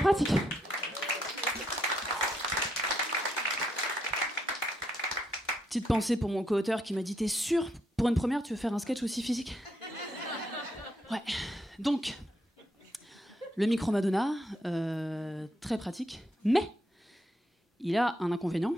Pratique. Petite pensée pour mon co-auteur qui m'a dit T'es sûr, pour une première, tu veux faire un sketch aussi physique? Ouais. Donc, le micro Madonna, euh, très pratique, mais il a un inconvénient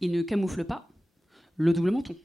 il ne camoufle pas le double menton.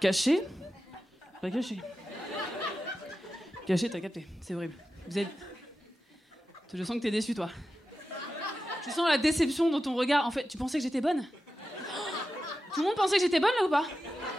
Caché Pas caché. Caché, t'as capté, c'est horrible. Je sens que t'es déçu, toi. Je sens la déception dans ton regard. En fait, tu pensais que j'étais bonne? Tout le monde pensait que j'étais bonne là ou pas?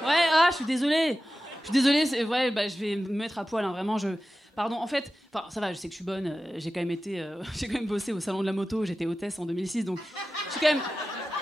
Ouais, ah, je suis désolée. Je suis désolée, c'est vrai, bah, je vais me mettre à poil, hein, vraiment. Je... Pardon, en fait, enfin, ça va, je sais que je suis bonne. euh, j'ai quand même été. euh, j'ai quand même bossé au salon de la moto, j'étais hôtesse en 2006, donc je suis quand même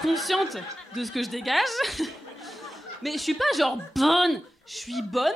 consciente de ce que je dégage. Mais je suis pas genre bonne. Je suis bonne,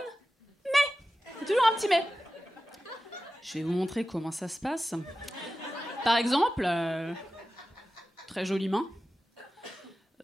mais. Toujours un petit mais. Je vais vous montrer comment ça se passe. Par exemple, euh, très jolie main,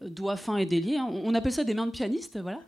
euh, doigts fins et déliés. hein. On on appelle ça des mains de pianiste, voilà.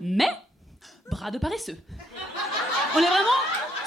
Mais, bras de paresseux. On est vraiment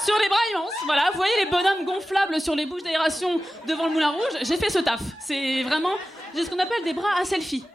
sur les bras immenses. Voilà, vous voyez les bonhommes gonflables sur les bouches d'aération devant le moulin rouge. J'ai fait ce taf. C'est vraiment, j'ai ce qu'on appelle des bras à selfie.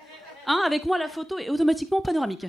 Hein, avec moi, la photo est automatiquement panoramique.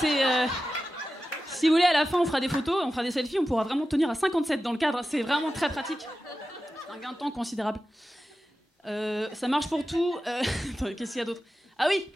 C'est. euh, si vous voulez, à la fin, on fera des photos, on fera des selfies, on pourra vraiment tenir à 57 dans le cadre. C'est vraiment très pratique. Un gain de temps considérable. Euh, ça marche pour tout. Euh, Qu'est-ce qu'il y a d'autre? Ah oui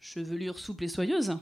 Chevelure souple et soyeuse.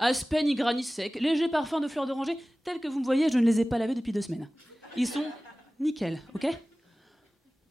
Aspen y granit sec, léger parfum de fleurs d'oranger, tels que vous me voyez, je ne les ai pas lavés depuis deux semaines. Ils sont nickel, ok?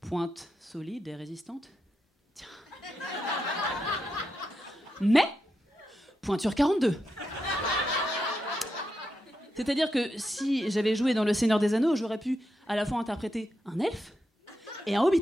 Pointe solide et résistante. Tiens. Mais, pointure 42. C'est-à-dire que si j'avais joué dans Le Seigneur des Anneaux, j'aurais pu à la fois interpréter un elfe et un hobbit.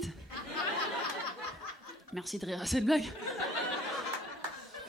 Merci de rire à cette blague.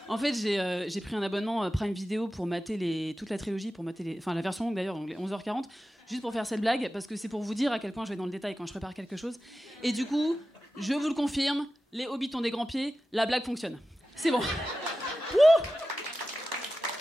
En fait, j'ai euh, pris un abonnement euh, Prime Video pour mater les, toute la trilogie, pour mater les, enfin la version d'ailleurs, anglais, 11h40, juste pour faire cette blague, parce que c'est pour vous dire à quel point je vais dans le détail quand je prépare quelque chose. Et du coup, je vous le confirme, les hobbits ont des grands pieds, la blague fonctionne. C'est bon. Wouh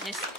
Yes.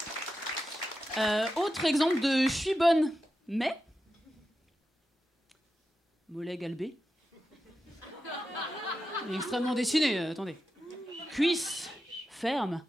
Euh, autre exemple de je suis bonne, mais. Mollet galbé. Extrêmement dessiné, euh, attendez. Cuisse ferme.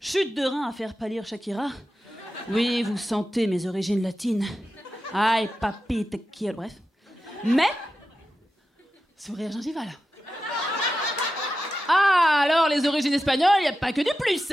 Chute de rein à faire pâlir Shakira. Oui, vous sentez mes origines latines. Aïe, papi, tequila, bref. Mais. Sourire gingival. Ah, alors les origines espagnoles, il n'y a pas que du plus.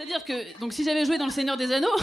C'est-à-dire que, donc si j'avais joué dans Le Seigneur des Anneaux,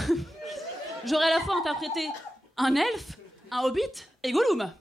j'aurais à la fois interprété un elfe, un hobbit et Gollum.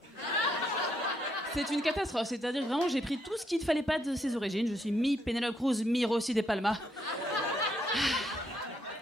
C'est une catastrophe. C'est-à-dire vraiment, j'ai pris tout ce qu'il ne fallait pas de ses origines. Je suis mi Penelope Cruz, mi Rossi de Palma.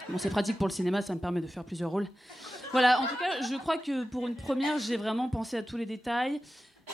Bon, c'est pratique pour le cinéma, ça me permet de faire plusieurs rôles. Voilà, en tout cas, je crois que pour une première, j'ai vraiment pensé à tous les détails.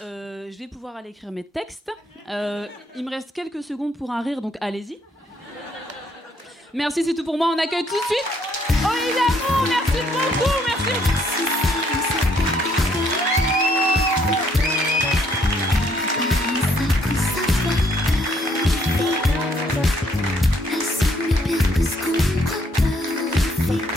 Euh, je vais pouvoir aller écrire mes textes. Euh, il me reste quelques secondes pour un rire, donc allez-y. Merci, c'est tout pour moi. On accueille tout de suite Olivier Damour. Merci beaucoup, merci.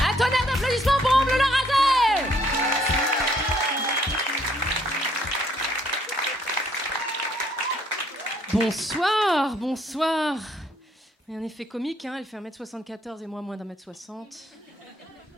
Un tonnerre d'applaudissements pour Omble le Bonsoir, bonsoir. A un effet comique, hein, elle fait 1m74 et moi moins d'un mètre 60.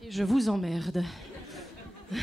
Et je vous emmerde.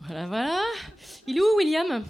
voilà, voilà. Il est où, William?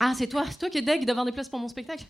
Ah, c'est toi, c'est toi qui es deg d'avoir des places pour mon spectacle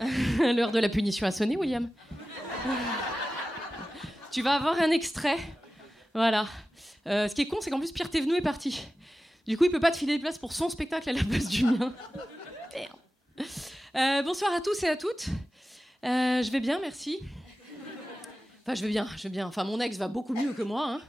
L'heure de la punition a sonné, William. tu vas avoir un extrait. Voilà. Euh, ce qui est con, c'est qu'en plus, Pierre Thévenoud est parti. Du coup, il peut pas te filer des places pour son spectacle à la place du mien. Merde. Euh, bonsoir à tous et à toutes. Euh, je vais bien, merci. Enfin, je vais bien, je vais bien. Enfin, mon ex va beaucoup mieux que moi. hein.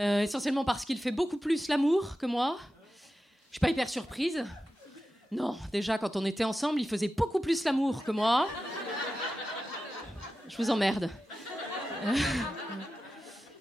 Euh, essentiellement parce qu'il fait beaucoup plus l'amour que moi. Je suis pas hyper surprise. Non, déjà, quand on était ensemble, il faisait beaucoup plus l'amour que moi. Je vous emmerde. Euh,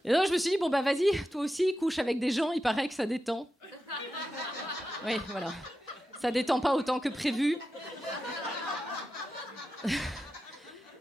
Et donc, je me suis dit, bon, bah, vas-y, toi aussi, couche avec des gens, il paraît que ça détend. Oui, voilà. Ça détend pas autant que prévu.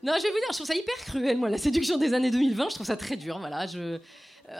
Non, je vais vous dire, je trouve ça hyper cruel, moi, la séduction des années 2020. Je trouve ça très dur, voilà. Euh,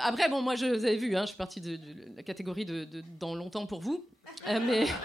Après, bon, moi, je, vous avez vu, hein, je suis partie de, la catégorie de, dans longtemps pour vous. Euh, mais.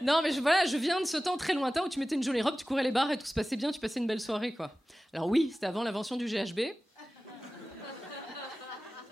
Non, mais voilà, je viens de ce temps très lointain où tu mettais une jolie robe, tu courais les bars et tout se passait bien, tu passais une belle soirée, quoi. Alors, oui, c'était avant l'invention du GHB.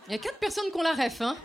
Il y a quatre personnes qui ont la ref, hein.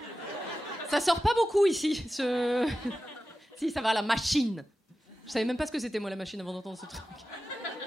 Ça sort pas beaucoup ici. ce- si, ça va, la machine. Je savais même pas ce que c'était, moi, la machine, avant d'entendre ce truc.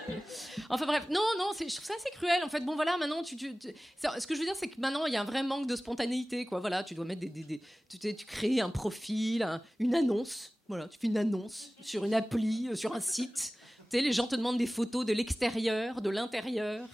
Enfin bref, non, non, je trouve ça assez cruel. En fait, bon voilà, maintenant, tu, ce que je veux dire, c'est que maintenant, il y a un vrai manque de spontanéité, quoi. Voilà, tu dois mettre des, tu, crées un profil, un- une annonce. Voilà, tu fais une annonce sur une appli, euh, sur un site. Tu sais, les gens te demandent des photos de l'extérieur, de l'intérieur.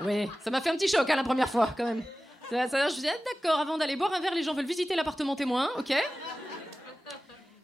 oui, ça m'a fait un petit choc hein, la première fois, quand même. Ça, je me ah, d'accord, avant d'aller boire un verre, les gens veulent visiter l'appartement témoin, ok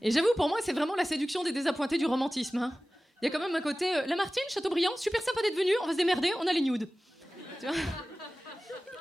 Et j'avoue, pour moi, c'est vraiment la séduction des désappointés du romantisme. hein. Il y a quand même un côté. euh, la Martine, Châteaubriand, super sympa d'être venu, on va se démerder, on a les nudes.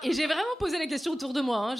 Et j'ai vraiment posé la question autour de moi. hein.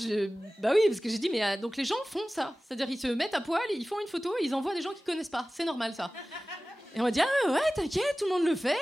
Bah oui, parce que j'ai dit, mais euh, donc les gens font ça. C'est-à-dire, ils se mettent à poil, ils font une photo, ils envoient des gens qu'ils connaissent pas. C'est normal, ça. Et on va dire, ah ouais, t'inquiète, tout le monde le fait.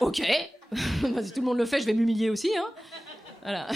Ok. Si tout le monde le fait, je vais m'humilier aussi. Hein.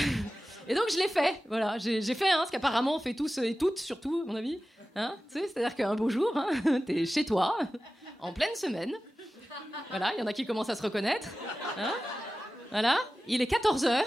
Et donc, je l'ai fait. Voilà, j'ai fait hein, ce qu'apparemment on fait tous et toutes, surtout, à mon avis. Hein, C'est-à-dire qu'un beau jour, hein, t'es chez toi, en pleine semaine. Voilà, il y en a qui commencent à se reconnaître. Hein voilà, il est 14h.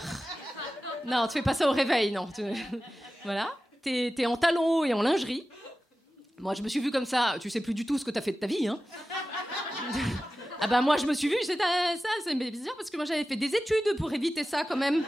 Non, tu fais pas ça au réveil, non. Voilà, t'es es en talons et en lingerie. Moi, je me suis vue comme ça, tu sais plus du tout ce que t'as fait de ta vie, hein. Ah bah moi, je me suis vue, j'étais ah, ça, c'est bizarre parce que moi j'avais fait des études pour éviter ça quand même.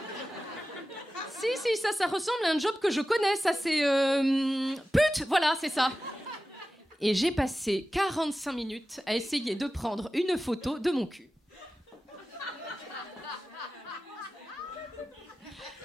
Si, si, ça, ça ressemble à un job que je connais, ça c'est... euh, pute, voilà, c'est ça. Et j'ai passé 45 minutes à essayer de prendre une photo de mon cul.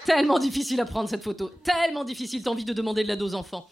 Tellement difficile à prendre cette photo. Tellement difficile, t'as envie de demander de l'aide aux enfants.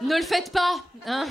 Ne le faites pas, hein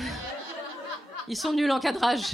Ils sont nuls en cadrage.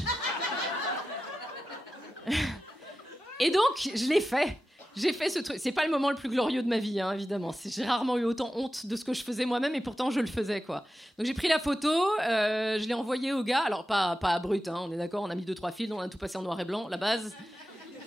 Et donc, je l'ai fait. J'ai fait ce truc. C'est pas le moment le plus glorieux de ma vie, hein, évidemment. J'ai rarement eu autant honte de ce que je faisais moi-même, et pourtant je le faisais, quoi. Donc j'ai pris la photo, euh, je l'ai envoyée au gars. Alors pas pas brut, hein, on est d'accord. On a mis deux trois fils, on a tout passé en noir et blanc, la base.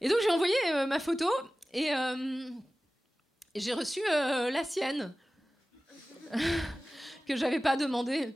Et donc j'ai envoyé euh, ma photo et, euh, j'ai reçu la sienne que j'avais pas demandé.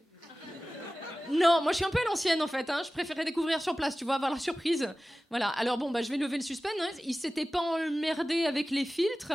Non, moi je suis un peu à l'ancienne en fait. hein. Je préférais découvrir sur place, tu vois, avoir la surprise. Voilà. Alors bon, bah je vais lever le suspense. hein. Il s'était pas emmerdé avec les filtres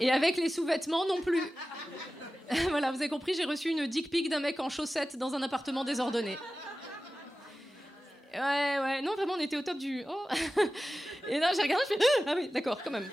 et avec les sous-vêtements non plus. voilà, vous avez compris, j'ai reçu une dick pic d'un mec en chaussettes dans un appartement désordonné. Ouais, ouais. Non, vraiment, on était au top du. Oh. Et là, j'ai regardé, je fais. Ah oui, d'accord, quand même.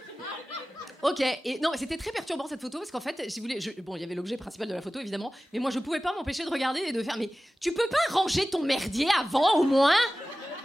Ok, et non, c'était très perturbant cette photo parce qu'en fait, si vous voulez, bon, il y avait l'objet principal de la photo évidemment, mais moi je pouvais pas m'empêcher de regarder et de faire. Mais tu peux pas ranger ton merdier avant au moins?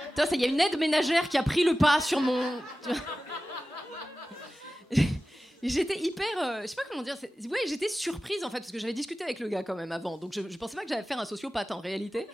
Putain, ça, il y a une aide ménagère qui a pris le pas sur mon. J'étais hyper, euh, je sais pas comment dire, ouais, j'étais surprise en fait parce que j'avais discuté avec le gars quand même avant, donc je, je pensais pas que j'allais faire un sociopathe en réalité.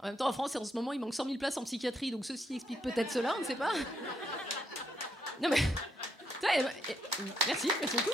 En même temps, en France, en ce moment, il manque 100 000 places en psychiatrie, donc ceci explique peut-être cela, on ne sait pas. Non mais, merci, merci beaucoup.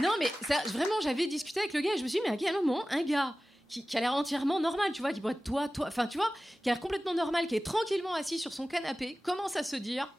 Non mais vraiment, j'avais discuté avec le gars et je me suis dit, mais à quel moment un gars qui, qui a l'air entièrement normal, tu vois, qui pourrait être toi, toi, enfin tu vois, qui a l'air complètement normal, qui est tranquillement assis sur son canapé, commence à se dire,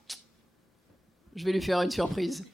je vais lui faire une surprise.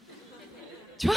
Tu vois?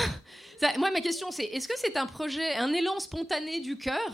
Moi, ma question, c'est est-ce que c'est un projet, un élan spontané du cœur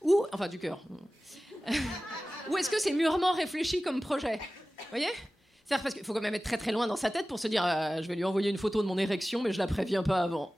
ou enfin du cœur ou est-ce que c'est mûrement réfléchi comme projet? Vous voyez? C'est parce qu'il faut quand même être très très loin dans sa tête pour se dire euh, je vais lui envoyer une photo de mon érection mais je la préviens pas avant.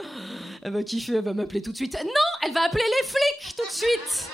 elle va kiffer, elle va m'appeler tout de suite. Non, elle va appeler les flics tout de suite.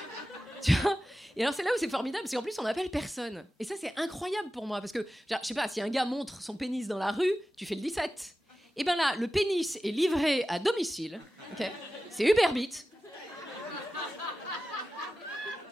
Tu vois? Et alors c'est là où c'est formidable, c'est qu'en plus on appelle personne. Et ça c'est incroyable pour moi parce que je sais pas si un gars montre son pénis dans la rue, tu fais le 17. Et ben là, le pénis est livré à domicile. ok? C'est Uberbit.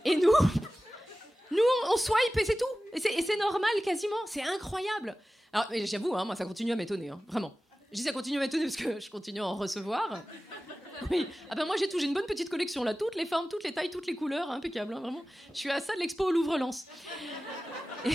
Et nous, nous, on swipe et c'est tout. Et c'est- normal quasiment. C'est incroyable. Alors, j'avoue, hein, moi, ça continue à m'étonner. hein, vraiment. Je dis ça continue à m'étonner parce que je continue à en recevoir. Oui. Ah ben moi, j'ai tout. J'ai une bonne petite collection là. Toutes les formes, toutes les tailles, toutes les couleurs. Impeccable, hein, vraiment. Je suis à ça de l'expo au Louvre-Lens.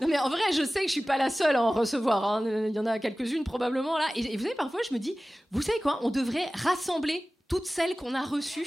Non mais en vrai, je sais que je suis pas la seule à en recevoir. hein. Il y en a quelques-unes probablement là. Et, vous savez, parfois, je me dis, vous savez quoi On devrait rassembler toutes celles qu'on a reçues.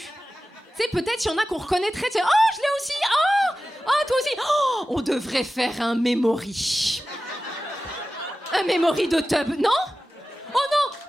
Tu sais, peut-être il y en a qu'on reconnaîtrait. tu sais, oh, je l'ai aussi. Oh, oh, toi aussi. Oh, on devrait faire un memory. Un memory de tub, non,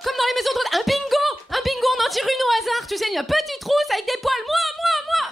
comme dans les maisons de retraite, un bingo Un bingo, on en tire une au hasard, tu sais, il y a petite rousse avec des poils, moi, moi, moi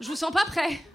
Je vous sens pas prêt.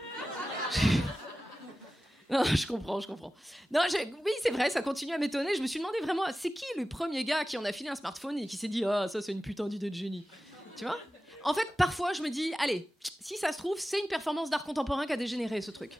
Non, je comprends, je comprends. Non, oui, c'est vrai, ça continue à m'étonner. Je me suis demandé vraiment, c'est qui le premier gars qui en a filé un smartphone et qui s'est dit, ah, ça c'est une putain d'idée de génie. Tu vois? En fait, parfois, je me dis, allez, si ça se trouve, c'est une performance d'art contemporain qui a dégénéré ce truc.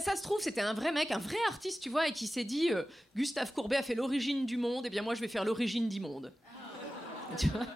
Ça se trouve, c'était un vrai mec, un vrai artiste, tu vois, et qui s'est dit, euh, Gustave Courbet a fait l'origine du monde, et bien moi je vais faire l'origine d'immonde. Tu vois?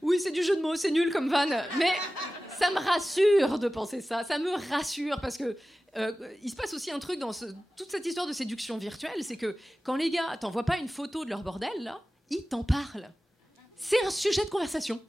Oui, c'est du jeu de mots, c'est nul comme vanne, mais ça me rassure de penser ça. Ça me rassure parce que euh, il se passe aussi un truc dans toute cette histoire de séduction virtuelle, c'est que quand les gars t'envoient pas une photo de leur bordel là, ils t'en parlent. C'est un sujet de conversation.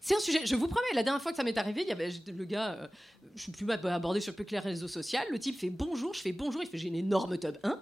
C'est un sujet. Je vous promets, la dernière fois que ça m'est arrivé, il y avait le gars, euh, je suis plus abordé sur plus clair réseau social. Le type fait bonjour, je fais bonjour, il fait j'ai une énorme tub, hein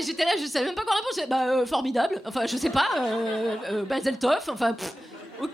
J'étais là, je savais même pas quoi répondre. Bah, euh, formidable. Enfin, je sais pas. Euh, euh, Baseltoff. Enfin, pff, ok.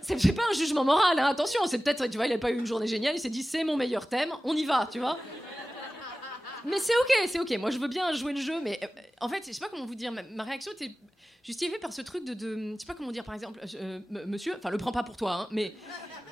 C'est c'est pas un jugement moral, hein, attention. C'est peut-être, tu vois, il a pas eu une journée géniale. Il s'est dit, c'est mon meilleur thème, on y va, tu vois. Mais c'est ok, c'est ok. Moi, je veux bien jouer le jeu, mais euh, en fait, je sais pas comment vous dire. Ma, ma réaction était justifiée par ce truc de, de- je sais pas comment dire. Par exemple, euh, m- monsieur, enfin, le prends pas pour toi, hein, mais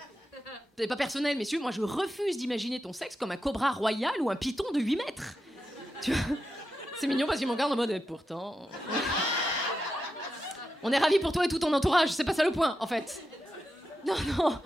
c'est pas personnel, messieurs. Moi, je refuse d'imaginer ton sexe comme un cobra royal ou un python de 8 mètres. Tu vois? C'est mignon parce qu'il me regarde en mode et pourtant. On est ravis pour toi et tout ton entourage, c'est pas ça le point en fait. Non, non.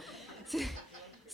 C'est,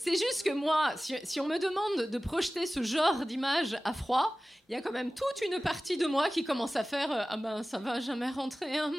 c'est juste que moi, si, on me demande de projeter ce genre d'image à froid, il y a quand même toute une partie de moi qui commence à faire euh, Ah ben ça va jamais rentrer. hein.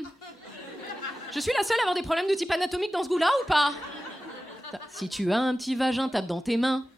Je suis la seule à avoir des problèmes de type anatomique dans ce goût-là ou pas? Si tu as un petit vagin, tape dans tes mains.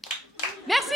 Merci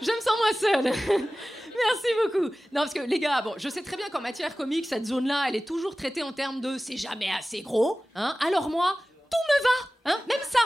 je me sens moins seule. Merci beaucoup. Non, parce que les gars, bon, je sais très bien qu'en matière comique, cette zone-là, elle est toujours traitée en termes de c'est jamais assez gros. Hein Alors moi, tout me va. Hein Même ça.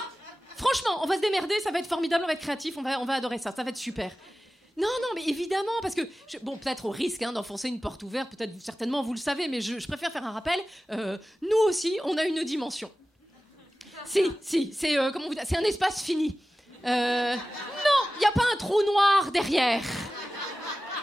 Franchement, on va se démerder, ça va être formidable, on va être créatif, on va, on va adorer ça, ça va être super. Non, non, mais évidemment, parce que, je- bon, peut-être au risque hein, d'enfoncer une porte ouverte, peut-être, certainement, vous le savez, mais je, préfère faire un rappel. Euh, nous aussi, on a une dimension. Si, si, c'est euh, c'est un espace fini. Euh, non, il n'y a pas un trou noir derrière.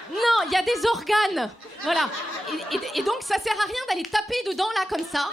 Non, il y a des organes. Voilà. Et, et- et donc, ça sert à rien d'aller taper dedans là comme ça.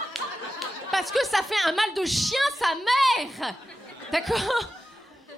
Parce que ça fait un mal de chien, sa mère. D'accord?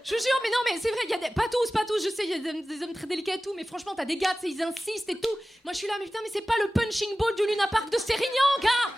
Je vous jure, mais non, mais c'est vrai, il y a des. Pas tous, pas tous, je sais, il y a des, hommes très délicats et tout, mais franchement, t'as des gars, ils insistent et tout. Moi, je suis là, mais putain, mais c'est pas le punching ball du Luna Park de Sérignan, gars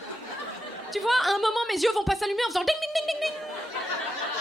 Tu vois, à un moment, mes yeux vont pas s'allumer en faisant ding ding ding ding ding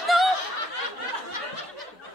Non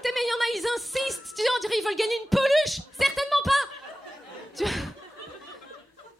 T'es, mais il y en a, ils insistent, tu sais, on dirait ils veulent gagner une peluche Certainement pas Tu vois?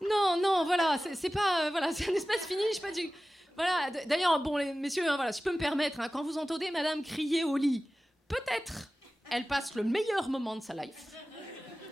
Non, non, voilà, c'est pas. euh, voilà, c'est un espace fini, je sais pas du. Voilà, d'ailleurs, bon, messieurs, hein, voilà, si je peux me permettre, hein, quand vous entendez madame crier au lit, peut-être elle passe le meilleur moment de sa life.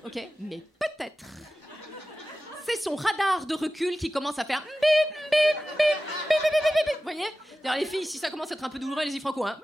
Ok Mais peut-être c'est son radar de recul qui commence à faire. Vous voyez? D'ailleurs, les filles, si ça commence à être un peu douloureux, allez-y franco, hein.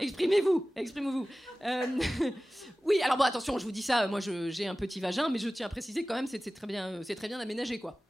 Exprimez-vous, exprimez-vous. Euh, oui, alors bon, attention, je vous dis ça, moi j'ai un petit vagin, mais je tiens à préciser quand même, c'est c'est très bien, euh, c'est très bien aménagé, quoi.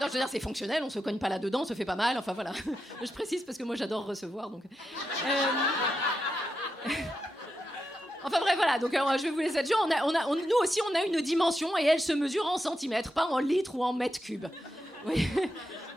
Non, je veux dire, c'est fonctionnel, on se cogne pas là-dedans, on se fait pas mal, enfin voilà. Je précise parce que moi j'adore recevoir, donc. Euh, Enfin bref, voilà, donc alors, je vais vous laisser dire, on a, on a, nous aussi on a une dimension et elle se mesure en centimètres, pas en litres ou en mètres cubes. Oui.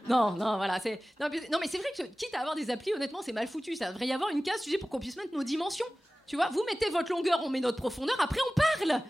Non, non, voilà, non, mais c'est vrai que quitte à avoir des applis, honnêtement, c'est mal foutu. Ça devrait y avoir une case, tu sais, pour qu'on puisse mettre nos dimensions. Tu vois, vous mettez votre longueur, on met notre profondeur, après on parle.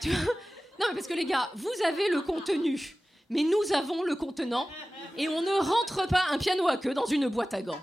Tu vois Non, mais parce que les gars, vous avez le contenu, mais nous avons le contenant, et on ne rentre pas un piano à queue dans une boîte à gants.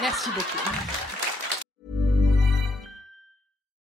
Merci beaucoup.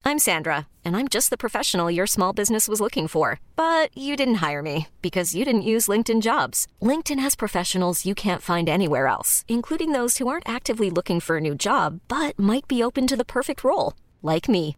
I'm Sandra, and I'm just the professional your small business was looking for. But you didn't hire me because you didn't use LinkedIn jobs. LinkedIn has professionals you can't find anywhere else, including those who aren't actively looking for a new job but might be open to the perfect role, like me.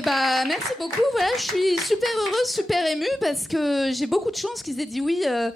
Et bah merci beaucoup. Voilà, je suis super heureuse, super émue parce que j'ai beaucoup de chance qu'ils aient dit oui euh,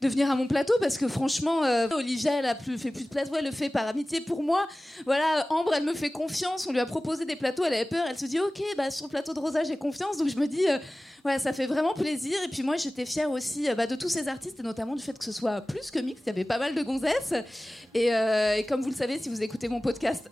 de venir à mon plateau parce que franchement, euh, Olivia, elle a fait plus de plateau, elle le fait par amitié pour moi. Voilà, Ambre, elle me fait confiance. On lui a proposé des plateaux, elle avait peur. Elle se dit ok, bah sur le plateau de Rosa, j'ai confiance. Donc je me dis, euh, ouais, ça fait vraiment plaisir. Et puis moi, j'étais fière aussi bah, de tous ces artistes et notamment du fait que ce soit plus que mixte. Il y avait pas mal de gonzesses. Et comme vous le savez, si vous écoutez mon podcast.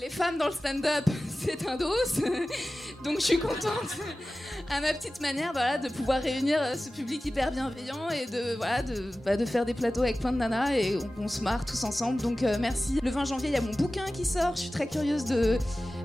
Les femmes dans le stand-up, c'est un dos. Donc je suis contente, à ma petite manière, voilà, de pouvoir réunir euh, ce public hyper bienveillant et de, voilà, de, bah, de faire des plateaux avec plein de nanas et on, se marre tous ensemble. Donc euh, merci. Le 20 janvier, il y a mon bouquin qui sort. Je suis très curieuse de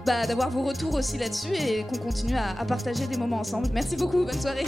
bah, d'avoir vos retours aussi là-dessus et qu'on continue à partager des moments ensemble. Merci beaucoup, bonne soirée.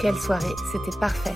Quelle soirée, c'était parfait.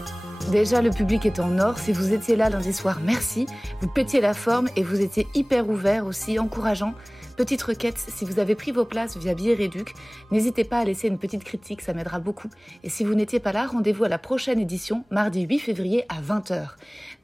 Déjà, le public est en or. Si vous étiez là lundi soir, merci. Vous pétiez la forme et vous étiez hyper ouvert aussi, encourageant. Petite requête, si vous avez pris vos places via Billet Réduc, n'hésitez pas à laisser une petite critique, ça m'aidera beaucoup. Et si vous n'étiez pas là, rendez-vous à la prochaine édition, mardi 8 février à 20h.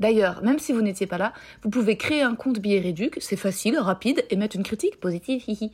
D'ailleurs, même si vous n'étiez pas là, vous pouvez créer un compte Billet Réduc, c'est facile, rapide, et mettre une critique positive, hihi,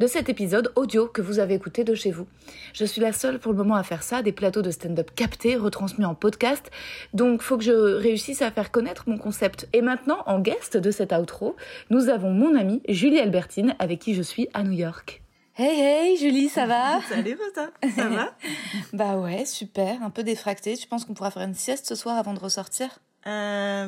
de cet épisode audio que vous avez écouté de chez vous. Je suis la seule pour le moment à faire ça, des plateaux de stand-up captés, retransmis en podcast, donc faut que je réussisse à faire connaître mon concept. Et maintenant, en guest de cet outro, nous avons mon amie Julie Albertine, avec qui je suis à New York. Hey hey Julie, ça va? Salut Rosa, ça va? Bah ouais, super, un peu défracté. Tu penses qu'on pourra faire une sieste ce soir avant de ressortir? Euh,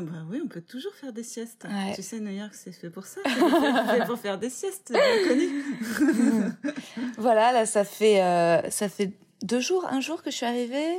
bah oui, on peut toujours faire des siestes. Ouais. Tu sais, New York, c'est fait pour ça. C'est fait pour faire des siestes, bien connu. Voilà, là ça fait euh, ça fait deux jours, un jour que je suis arrivée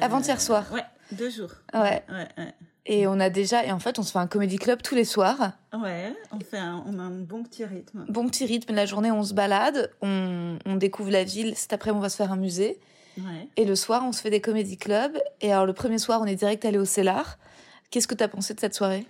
avant-hier soir. Ouais, deux jours. Ouais. Ouais, ouais. Et on a déjà et en fait on se fait un comédie club tous les soirs. Ouais, on fait un, on a un bon petit rythme. Bon petit rythme, la journée on se balade, on, on découvre la ville. Cet après on va se faire un musée. Ouais. Et le soir on se fait des comédie clubs. Et alors le premier soir on est direct allé au Cellar. Qu'est-ce que t'as pensé de cette soirée?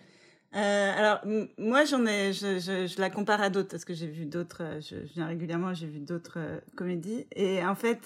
Euh, alors moi j'en ai, je, je, je la compare à d'autres parce que j'ai vu d'autres, euh, je, je viens régulièrement, j'ai vu d'autres euh, comédies. Et en fait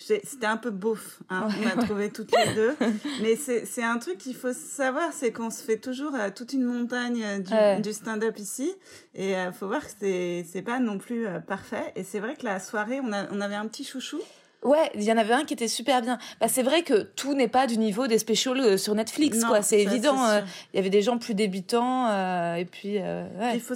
c'était un peu beauf, hein, on a trouvé toutes les deux, mais c'est un truc qu'il faut savoir, c'est qu'on se fait toujours euh, toute une montagne du, du stand-up ici. Et euh, faut voir que c'est c'est pas non plus parfait. Et c'est vrai que la soirée on a on avait un petit chouchou. Ouais, il y en avait un qui était super bien. Bah, c'est vrai que tout n'est pas du niveau des specials euh, sur Netflix, Non, quoi. C'est évident. euh. Il y avait des gens plus débutants, euh, et puis, euh, ouais. Il faut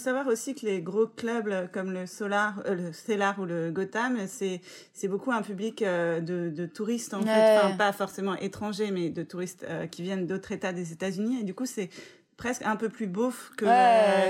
savoir aussi que les gros clubs comme le Solar, euh, le Stellar ou le Gotham, c'est c'est beaucoup un public de, de touristes en Ouais. fait, enfin pas forcément étrangers, mais de touristes qui viennent d'autres États des États-Unis. Et du coup, c'est presque un peu plus beauf que Ouais.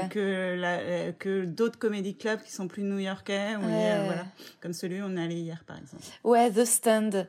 euh, que la, euh, que d'autres comédie clubs qui sont plus new-yorkais ou Ouais. euh, voilà, comme celui où on est allé hier par exemple. Ouais, The Stand.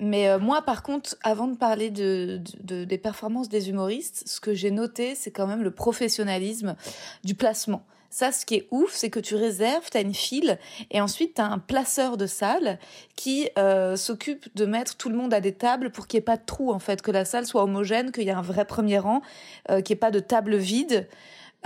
Mais euh, moi, par contre, avant de parler de, de- de- des performances des humoristes, ce que j'ai noté, c'est quand même le professionnalisme du placement. Ça, ce qui est ouf, c'est que tu réserves, tu as une file, et ensuite tu as un placeur de salle qui euh, s'occupe de mettre tout le monde à des tables pour qu'il n'y ait pas de trou, en fait, que la salle soit homogène, qu'il y ait un vrai premier rang, euh, qu'il n'y ait pas de table vide.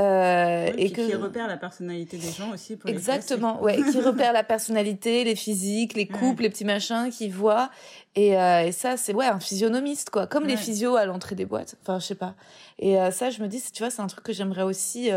euh, Oui, et puis que qui repère la personnalité des gens aussi pour Exactement, ouais, qui repère la personnalité, les physiques, les couples, les petits machins, qui voit. Et, euh, et ça, c'est ouais, un physionomiste, quoi. Comme les physios à l'entrée des boîtes. Enfin, je sais pas. Et euh, ça, je me dis, tu vois, c'est un truc que j'aimerais aussi,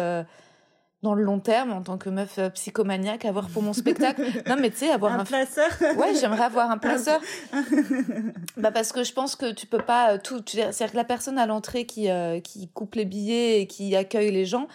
dans le long terme, en tant que meuf euh, psychomaniaque, avoir pour mon spectacle. non, mais tu sais, avoir Un un. placeur Ouais, j'aimerais avoir un placeur. bah parce que je pense que tu peux pas euh, tout. C'est-à-dire que la personne à l'entrée qui, euh, qui coupe les billets et qui accueille les gens,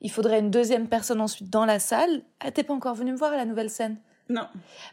il faudrait une deuxième personne ensuite dans la salle. Ah, t'es pas encore venu me voir à la nouvelle scène Non.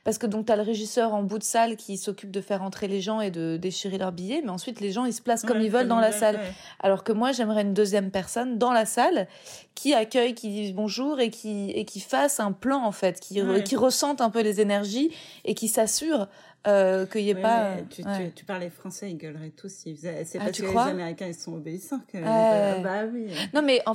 Parce que donc t'as le régisseur en bout de salle qui s'occupe de faire entrer les gens et de déchirer leurs billets, mais ensuite les gens ils se placent comme Ouais, ils veulent dans la salle. ouais. Alors que moi j'aimerais une deuxième personne dans la salle qui accueille, qui dise bonjour et qui et qui fasse un plan en fait, qui Ouais. qui ressente un peu les énergies et qui s'assure euh, qu'il y ait Ouais, pas. tu, ouais. tu, tu parlais français, ils gueuleraient tous faisaient. C'est Ah, parce que les Américains, ils sont obéissants que. Ouais. Bah oui. Non mais en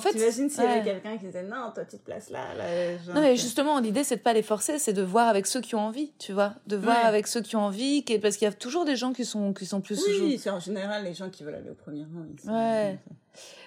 fait. T'imagines s'il y avait quelqu'un qui disait non, toi tu te places là. là genre, Non mais justement l'idée c'est de pas les forcer, c'est de voir avec ceux qui ont envie, tu vois, de voir Ouais. avec ceux qui ont envie, parce qu'il y a toujours des gens qui sont qui sont plus Oui, c'est en général les gens qui veulent aller au premier rang. ils sont- Ouais.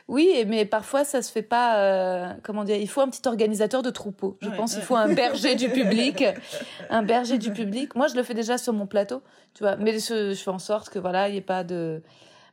Oui, mais parfois ça se fait pas. euh, comment dire Il faut un petit organisateur de troupeau. Je Ouais, pense qu'il ouais. faut un berger du public, un berger du public. Moi, je le fais déjà sur mon plateau, tu vois. Mais je, je fais en sorte que voilà, il y ait pas de.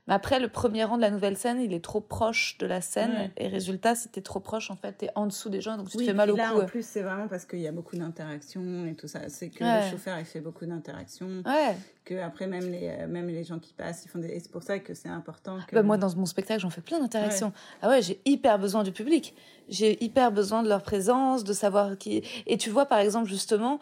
Mais après, le premier rang de la nouvelle scène, il est trop proche de la scène, Ouais. et résultat, si t'es trop proche, en fait, t'es en dessous des gens, donc tu Oui, te fais mal au là, cou. en plus, c'est vraiment parce qu'il y a beaucoup d'interactions et tout ça. C'est que Ouais. le chauffeur, il fait beaucoup d'interactions. Ouais. Que après, même les, euh, même les gens qui passent, ils font des. Et c'est pour ça que c'est important. Que... Bah, moi, dans mon spectacle, j'en fais plein d'interactions. Ah ouais, j'ai hyper besoin du public. J'ai hyper besoin de leur présence, de savoir qui. Et tu vois, par exemple, justement,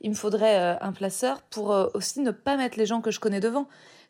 il me faudrait euh, un placeur pour euh, aussi ne pas mettre les gens que je connais devant.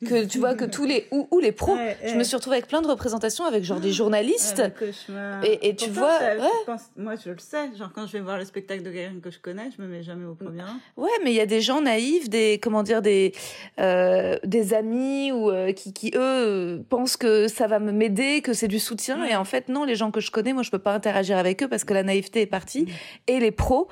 Que tu vois que tous les ou, ou les pros, Ouais, je ouais. me suis retrouvée avec plein de représentations avec genre des journalistes. Ah, cauchemar. Et- et tu vois, ça- ouais. pense- moi, je le sais. Genre, quand je vais voir le spectacle de quelqu'un que je connais, je me mets jamais au premier rang. Ouais, mais il y a des gens naïfs, des comment dire, des euh, des amis ou euh, qui qui eux pensent que ça va me m'aider, que c'est du soutien et en fait non, les gens que je connais, moi je peux pas interagir avec eux parce que la naïveté est partie. Et les pros,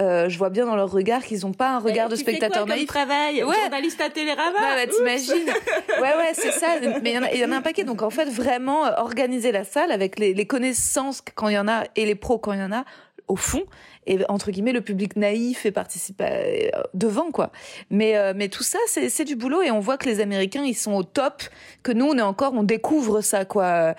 euh, je vois bien dans leur regard qu'ils ont pas un regard de spectateur naïf. travail? Ouais. Journaliste à Télérama bah, Oups. t'imagines. Ouais, ouais, c'est ça. Mais il y en a- un paquet. Donc, en fait, vraiment, euh, organiser la salle avec les connaissances quand il y en a et les pros quand il y en a au fond. Et entre guillemets, le public naïf et participe à- euh, devant, quoi. Mais, euh, mais tout ça, c'est c'est du boulot et on voit que les Américains, ils sont au top, que nous, on est encore, on découvre ça, quoi.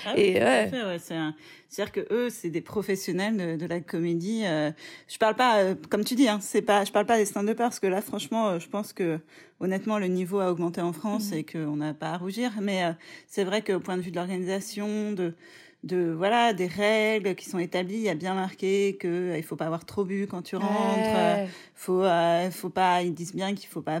Ah oui, et à ouais. c'est un- C'est-à-dire que eux, c'est des professionnels de, de la comédie. euh, je parle pas, euh, comme tu dis, hein, c'est pas, je parle pas des stand-uppers parce que là, franchement, euh, je pense que honnêtement, le niveau a augmenté en France Mhm. et qu'on n'a pas à rougir. Mais euh, c'est vrai qu'au point de vue de l'organisation, de de voilà des règles qui sont établies, il y a bien marqué que euh, il faut pas avoir trop bu quand tu rentres, Ouais. euh, faut euh, faut pas, ils disent bien qu'il faut pas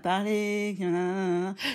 parler.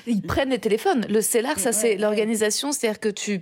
Ils prennent les téléphones. Le CELAR, ça, c'est l'organisation, c'est-à-dire que tu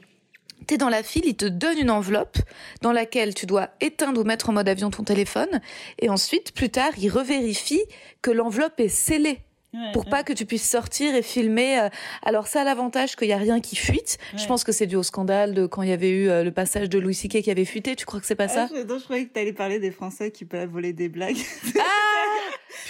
T'es dans la file, ils te donnent une enveloppe dans laquelle tu dois éteindre ou mettre en mode avion ton téléphone. Et ensuite, plus tard, ils revérifient que l'enveloppe est scellée. Ouais, pour ouais. pas que tu puisses sortir et filmer. euh, Alors ça a l'avantage qu'il y a rien qui fuite. Je pense que c'est dû au scandale de quand il y avait eu euh, le passage de Louis C.K. qui avait fuité. Tu crois que c'est pas ça Ah, je, non, je croyais que t'allais parler des Français qui peuvent voler des blagues. Ah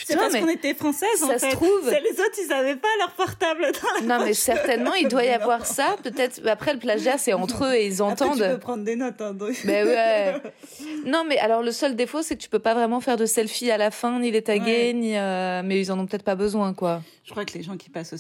c'est parce qu'on était françaises, en ça se fait. trouve- C'est les autres, ils avaient pas leur portable dans la Non, mais certainement, il doit y avoir ça. Peut-être. Après, le plagiat, c'est entre eux et ils Après, entendent. tu peux prendre des notes, hein, donc. Ben ouais. Non, mais alors le seul défaut, c'est que tu peux pas vraiment faire de selfie à la fin, ni les taguer, Ouais. ni. euh, Mais ils en ont peut-être pas besoin, quoi. Je crois que les gens qui passent au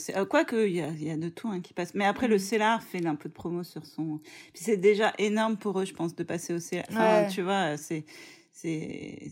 il y a, il y a de tout hein, qui passe. Mais après, Mm. le CELAR fait un peu de promo sur son. Puis c'est déjà énorme pour eux, je pense, de passer au CELAR. Enfin, Ouais. tu vois, c'est. c'est...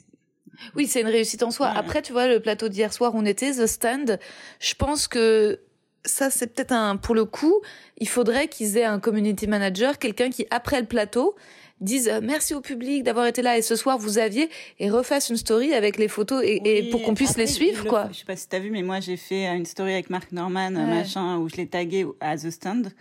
Oui, c'est une réussite en soi. Ouais. Après, tu vois, le plateau d'hier soir, on était, The Stand. Je pense que ça, c'est peut-être un. Pour le coup, il faudrait qu'ils aient un community manager, quelqu'un qui, après le plateau, dise euh, merci au public d'avoir été là et ce soir vous aviez et refasse une story avec les photos et, pour qu'on puisse après, les suivre le quoi. Je sais pas si t'as vu, mais moi j'ai fait une story avec Mark Norman, euh, Ouais. machin, où je l'ai tagué à The Stand.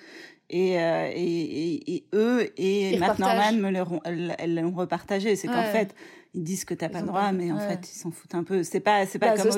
Et, euh, et, et, et eux et Ils repartagent. Norman me l'ont elles- elles l'ont repartagé. C'est qu'en Ouais. fait, ils disent que t'as pas le droit, pas- mais en ouais. fait, ils s'en foutent un peu. C'est pas, c'est pas Bah, comme au.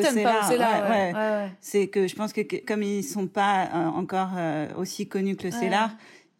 C'est que je pense que, que comme ils sont pas euh, encore euh, aussi connus que le. CELAR,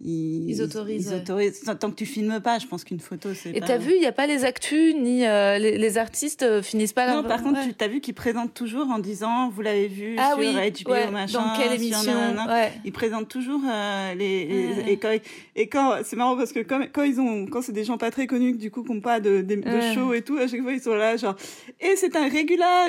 ils, Ils autorisent, Ils ouais. autorisent. Tant que tu filmes pas, je pense qu'une photo, c'est. Et t'as vu, il n'y a pas les actus ni euh, les, les artistes euh, finissent pas Non, leur- par contre, Ouais. tu t'as vu qu'ils présentent toujours en disant, vous l'avez vu Ah sur oui, HBO, ouais, machin. dans quelle émission, nanana. Ils présentent toujours euh, les, les- et quand et quand c'est marrant parce que quand, quand ils ont quand c'est des gens pas très connus du coup qui n'ont pas de, de, de show et tout à chaque fois ils sont là genre et c'est un régular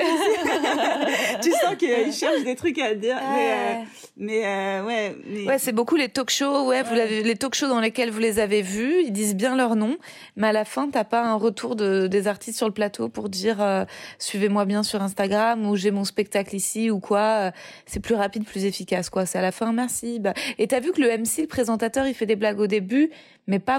tu sens qu'ils cherchent des trucs à dire mais euh, mais euh, ouais mais Ouais, c'est beaucoup les talk shows. Ouais, vous les talk shows dans lesquels vous les avez vus, ils disent bien leur nom, mais à la fin, t'as pas un retour de, des artistes sur le plateau pour dire euh, suivez-moi bien sur Instagram ou j'ai mon spectacle ici ou quoi. Euh, C'est plus rapide, plus efficace, quoi. C'est à la fin, merci. Bah, et t'as vu que le MC, le présentateur, il fait des blagues au début, mais pas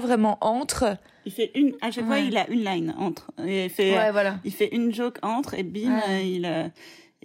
vraiment entre. il fait une à chaque fois il a une line entre il fait Ouais, voilà. il fait une joke entre et bim Ouais. euh, il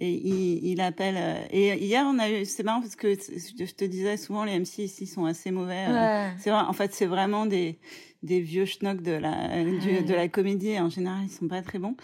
et il, il appelle euh, et hier on a eu c'est marrant parce que je te disais souvent les MC ici sont assez mauvais euh, Ouais. c'est vrai en fait c'est vraiment des des vieux schnocks de la du- Ouais. de la comédie en général ils sont pas très bons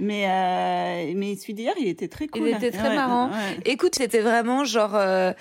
mais euh, mais celui d'hier il était très cool Il était très marrant. Écoute, c'était vraiment genre euh,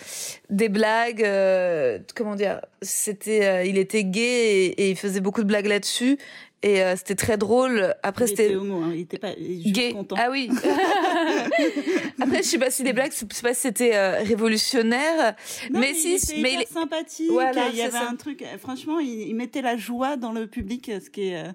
des blagues. euh, comment dire C'était, euh, il était gay et, et il faisait beaucoup de blagues là-dessus. Et euh, c'était très drôle. Après, il c'était était homo hein, il était pas il est juste gay. content Ah oui. Après, je sais pas si les blagues, je sais pas si c'était euh, révolutionnaire, Non, mais, il si, était mais hyper il sympathique. Voilà, il y avait ça. un truc. euh, Franchement, il, il mettait la joie dans le public, ce qui est, euh,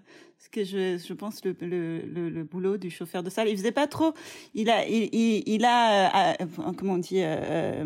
que je, je pense le, le, le, le boulot du chauffeur de salle. Il faisait pas trop. Il a, il, il, il a, euh, euh, comment on dit, euh,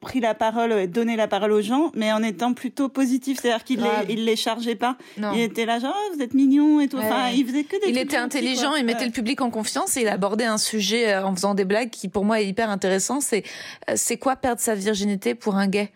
pris la parole, donné la parole aux gens, mais en étant plutôt positif. C'est-à-dire qu'il les, il les chargeait pas. Non. Il était là genre, Oh, vous êtes mignon et tout. Ouais. Enfin, il faisait que des. il était intelligent, il mettait le public en confiance et il abordait un sujet en faisant des blagues qui pour moi est hyper intéressant. C'est c'est quoi perdre sa virginité pour un gay?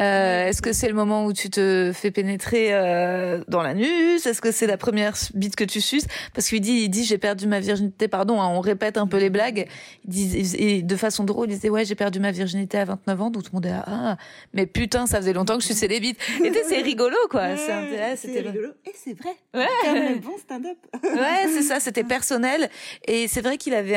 Euh, Est-ce que c'est le moment où tu te fais pénétrer euh, dans l'anus? Est-ce que c'est la première bite que tu suces? Parce qu'il dit, il dit j'ai perdu ma virginité. Pardon, hein, on répète un peu les blagues. Il dit, et de façon drôle, il disait ouais j'ai perdu ma virginité à 29 ans. Donc tout le monde est là, ah mais putain ça faisait longtemps que je suçais les bites. Et c'est rigolo quoi. Ouais, c'était rigolo. Et c'est vrai. Ouais. Comme bon stand-up. Ouais, c'est ça, c'était personnel. Et c'est vrai qu'il avait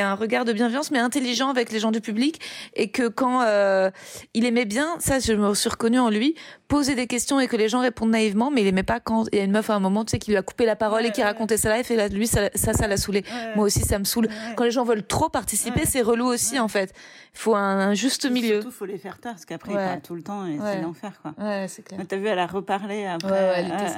un regard de bienveillance, mais intelligent avec les gens du public. Et que quand euh, il aimait bien, ça je me suis reconnue en lui, poser des questions et que les gens répondent naïvement, mais il aimait pas quand il y a une meuf à un moment, tu sais, qui lui a coupé la parole et qui racontait sa life, et là, lui, ça, ça, ça l'a saoulé. Moi aussi, ça me saoule. Quand les gens veulent trop participer, c'est relou aussi, en fait. Il faut un, un juste Et milieu. Surtout, faut les faire taire parce qu'après Ouais. ils parlent tout le temps et Ouais. c'est l'enfer quoi. Ouais, c'est clair. T'as vu, elle a reparlé après. Ouais, ouais, les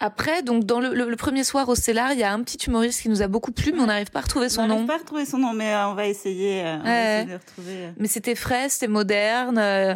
Après, donc dans le, le- le premier soir au Cellar, il y a un petit humoriste qui nous a beaucoup plu, mais on n'arrive pas à retrouver son on nom. n'arrive pas à retrouver son nom, mais euh, on va essayer, euh, on va essayer de retrouver. euh. Mais c'était frais, c'était moderne. euh,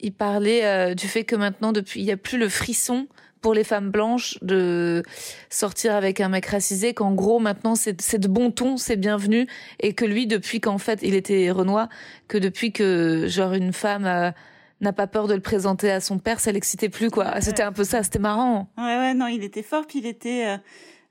il parlait du fait que maintenant, depuis, il n'y a plus le frisson pour les femmes blanches de sortir avec un mec racisé, qu'en gros maintenant c'est de bon ton, c'est bienvenu, et que lui depuis qu'en fait il était Renoir, que depuis que genre une femme n'a pas peur de le présenter à son père, ça l'excitait plus quoi. C'était un peu ça, c'était marrant. Ouais, ouais, non, il était fort, puis il était, euh,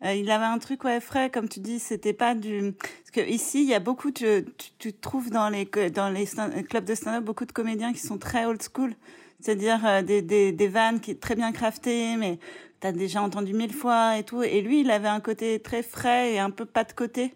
euh, il avait un truc ouais frais, comme tu dis, c'était pas du, parce que ici il y a beaucoup, tu, tu, tu trouves dans les dans les clubs de stand-up beaucoup de comédiens qui sont très old school, c'est-à-dire euh, des des des vannes qui est très bien craftées, mais t'as déjà entendu mille fois et tout, et lui il avait un côté très frais et un peu pas de côté.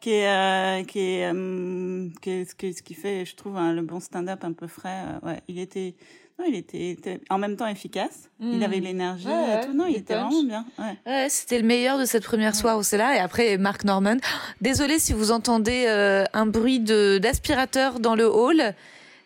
Qui est euh, qui est euh, qui est ce qui, ce qui fait je trouve hein, le bon stand-up un peu frais euh, ouais il était Non, il était, était en même temps efficace. Il Mm. avait l'énergie Ouais, ouais, et tout. Non, il était punch. vraiment bien. Ouais. Ouais, c'était le meilleur de cette première soirée où c'est là. Et après, Mark Norman. Désolée si vous entendez euh, un bruit de d'aspirateur dans le hall.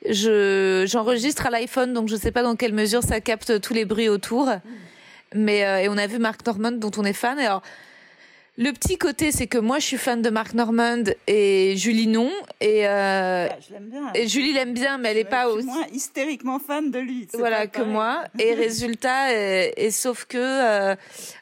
Je j'enregistre à l'iPhone, donc je sais pas dans quelle mesure ça capte tous les bruits autour. Mais euh, et on a vu Mark Norman dont on est fan. Et alors, le petit côté, c'est que moi, je suis fan de Mark Norman et Julie non. Et, euh, Je l'aime bien. et Julie l'aime bien, mais elle est pas Je suis aussi moins hystériquement fan de lui. voilà que moi et résultat et, et sauf que euh,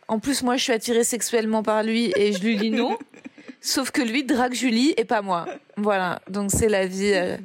en plus moi je suis attirée sexuellement par lui et je lui dis non sauf que lui drague Julie et pas moi voilà donc c'est la vie euh,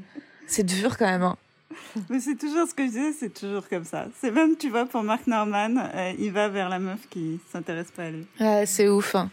c'est dur quand même hein. Mais c'est toujours ce que je disais, c'est toujours comme ça. C'est même, tu vois, pour Mark Norman, euh, il va vers la meuf qui s'intéresse pas à lui. ouais, c'est ouf hein.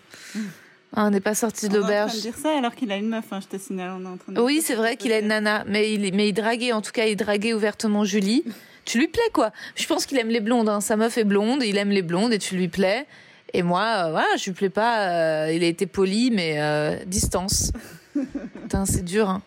Ah, on n'est pas sorti de l'auberge dire ça alors qu'il a une meuf, hein, je te signale. On est en train de oui c'est vrai qu'il a une nana mais il mais il draguait en tout cas il draguait ouvertement Julie tu lui plais quoi je pense qu'il aime les blondes hein. sa meuf est blonde il aime les blondes et tu lui plais et moi euh, voilà je lui plais pas euh, il a été poli mais euh, distance Putain, c'est dur hein.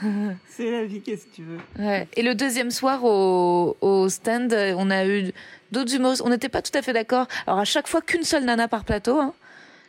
C'est la vie, qu'est-ce que tu veux. Ouais. Et le deuxième soir au, au stand, on a eu d'autres humoristes. On n'était pas tout à fait d'accord. Alors à chaque fois qu'une seule nana par plateau, hein.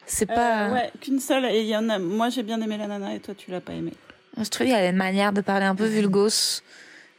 c'est pas. Euh, ouais, qu'une seule. Et il y en a. Moi, j'ai bien aimé la nana et toi, tu l'as pas aimé. Je trouve qu'il y a une manière de parler un peu vulgos.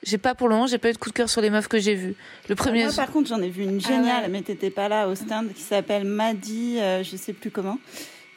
J'ai pas pour le moment, j'ai pas eu de coup de cœur sur les meufs que j'ai vues. Le premier. Moi, par contre, j'en ai vu une Ah géniale, ouais. mais t'étais pas là au stand, qui s'appelle Maddy, euh, je sais plus comment.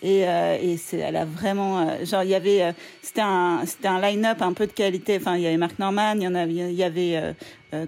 Et, euh, et c'est, elle a vraiment, euh, genre, il y avait, euh, c'était un, c'était un line-up un peu de qualité. Enfin, il y avait Mark Norman, il y en avait, il y avait,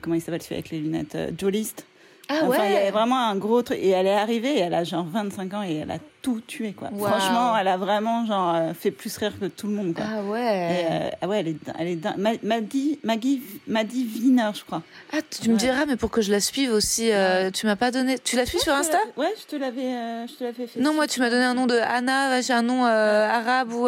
comment il s'appelle celui avec les lunettes, euh, Joe List. Ah Enfin, il y ouais. avait vraiment un gros truc. Et elle est arrivée, et elle a genre 25 ans et elle a tout tué, quoi. Franchement, elle a vraiment, genre, euh, fait plus rire que tout le monde, quoi. Ah ouais. euh, ah ouais, elle est, elle est dingue. Maddy, Maggie, Maddy Wiener, je crois. Ah, tu me diras, mais pour que je la suive aussi, euh, tu m'as pas donné. Tu la suis sur Insta? Ouais, je te l'avais, euh, je te l'avais fait. Non, moi tu m'as donné un nom de Anna, j'ai un nom euh, arabe ou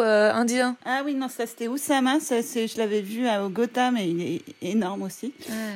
euh, indien. Ah oui, non, ça c'était Oussama, ça, c'est, je l'avais vu à- au Gotham et il est énorme aussi.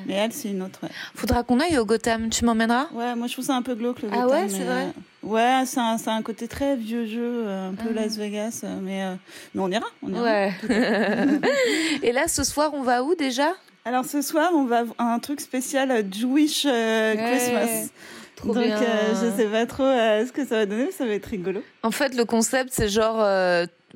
Mais elle, c'est une autre. Ouais, Faudra qu'on aille au Gotham, tu m'emmèneras? Ouais, moi je trouve ça un peu glauque le Ah Gotham. ouais, c'est vrai euh, Ouais, c'est un, un côté très vieux jeu, euh, un peu Ah. Las Vegas, euh, mais, euh, mais on ira. On ira. Ouais. Et là, ce soir, on va où déjà? Alors ce soir, on va à un truc spécial euh, Jewish euh, Ouais, Christmas. trop Donc bien. euh, je sais pas trop ce que ça va donner, mais ça va être rigolo. En fait, le concept, c'est genre.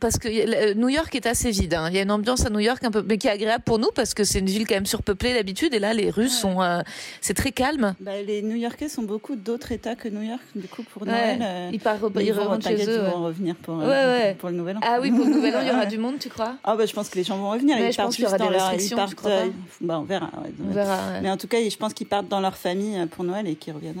Parce que euh, New York est assez vide. hein. Il y a une ambiance à New York un peu, mais qui est agréable pour nous parce que c'est une ville quand même surpeuplée d'habitude. Et là, les rues sont, euh, c'est très calme. Bah, les New-Yorkais sont beaucoup d'autres États que New York, du coup pour Ouais. Noël. euh, Ils partent, ils vont- rentrent chez eux. Ils vont revenir pour, euh, pour le Nouvel An. Ah oui, pour le Nouvel An, il y aura du monde, tu crois? Ah bah je pense que les gens vont revenir. Ils je partent pense qu'il y aura juste des dans leur- restrictions, ils tu partent, crois pas? bah, on verra. ouais. On verra, ouais. Mais en tout cas, je pense qu'ils partent dans leur famille pour Noël et qu'ils reviennent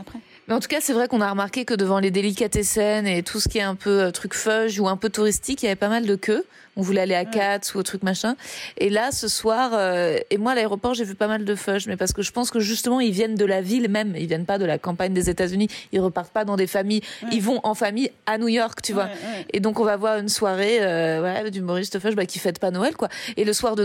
après. Mais en tout cas, c'est vrai qu'on a remarqué que devant les délicatessen et tout ce qui est un peu euh, truc fudge ou un peu touristique, il y avait pas mal de queues. On voulait aller à Katz ou au truc machin. Et là, ce soir, euh, et moi à l'aéroport, j'ai vu pas mal de fudge, mais parce que je pense que justement, ils viennent de la ville même. Ils viennent pas de la campagne des États-Unis. Ils repartent pas dans des familles. Ils vont en famille à New York, tu vois. ouais. Et donc, on va voir une soirée, euh, voilà, d'humoristes fudge bah, qui fête pas Noël, quoi. Et le soir de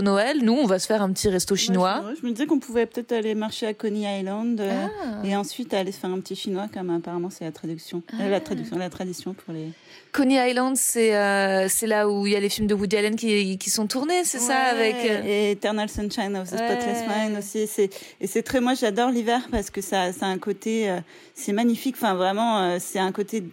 Noël, nous, on va se faire un petit resto chinois. Je me disais qu'on pouvait peut-être aller marcher à Coney Island euh, Ah. et ensuite aller se faire un petit chinois, comme apparemment c'est la traduction, Euh, la traduction, la tradition pour les. Coney Island, c'est euh, c'est là où il y a les films de Woody Allen qui, qui sont tournés, c'est ça avec euh, et Eternal Sunshine of the Spotless. Mind aussi c'est et c'est très moi j'adore l'hiver parce que ça ça a un côté euh, c'est magnifique enfin vraiment c'est un côté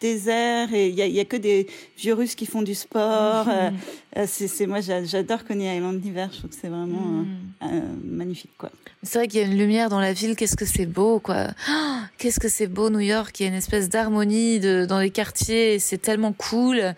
désert et il y a, y a que des vieux russes qui font du sport Mhm. euh, c'est c'est moi j'a- j'adore Coney Island l'hiver je trouve que c'est vraiment Mhm. euh, euh, magnifique quoi C'est vrai qu'il y a une lumière dans la ville, qu'est-ce que c'est beau, quoi. Oh, qu'est-ce que c'est beau, New York. Il y a une espèce d'harmonie dans les quartiers, c'est tellement cool.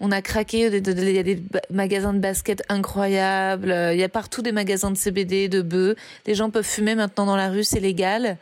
On a craqué, il y a des magasins de basket incroyables, il y a partout des magasins de CBD, de bœufs. Les gens peuvent fumer maintenant dans la rue, c'est légal.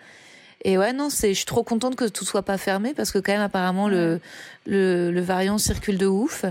Et ouais, non, c'est, je suis trop contente que tout soit pas fermé parce que quand même, apparemment, le, le, le variant circule de ouf.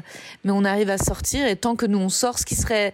Mais on arrive à sortir et tant que nous on sort, ce qui serait,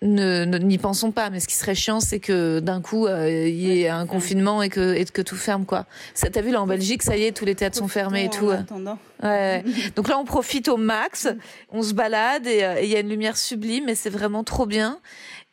ne n'y pensons pas, mais ce qui serait chiant, c'est que d'un coup, euh, il y ait un confinement et que, et que tout ferme, quoi. Ça, t'as vu, là, en Belgique, ça y est, tous les théâtres sont fermés et tout. Ouais. Donc là, on profite au max, on se balade euh, et il y a une lumière sublime et c'est vraiment trop bien.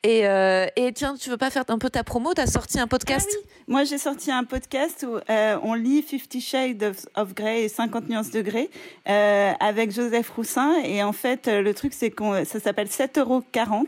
Et, euh, et tiens, tu veux pas faire un peu ta promo? T'as sorti un podcast? Ah Moi, j'ai sorti un podcast où euh, on lit Fifty Shades of, of Grey et 50 nuances de Grey euh, avec Joseph Roussin. Et en fait, le truc, c'est qu'on ça s'appelle 7,40 euros.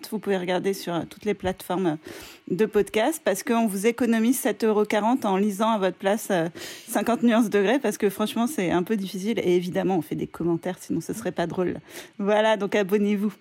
Vous pouvez regarder sur toutes les plateformes de podcast parce qu'on vous économise 7,40 euros en lisant à votre place euh, 50 nuances de Grey parce que franchement, c'est un peu difficile. Et évidemment, on fait des commentaires, sinon ce serait pas drôle. Voilà, donc abonnez-vous.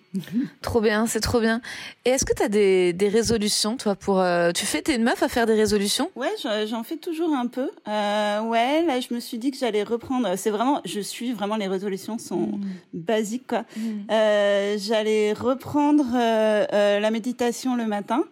Trop bien, c'est trop bien. Et est-ce que tu as des, des résolutions, toi, pour... euh, tu fais, t'es une meuf à faire des résolutions? Ouais, j'en fais toujours un peu. Euh, ouais, là, je me suis dit que j'allais reprendre. C'est vraiment, je suis vraiment, les résolutions sont basiques, quoi. Euh, j'allais reprendre la méditation le matin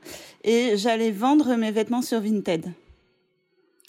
et j'allais vendre mes vêtements sur Vinted.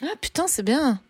Ah putain, c'est bien.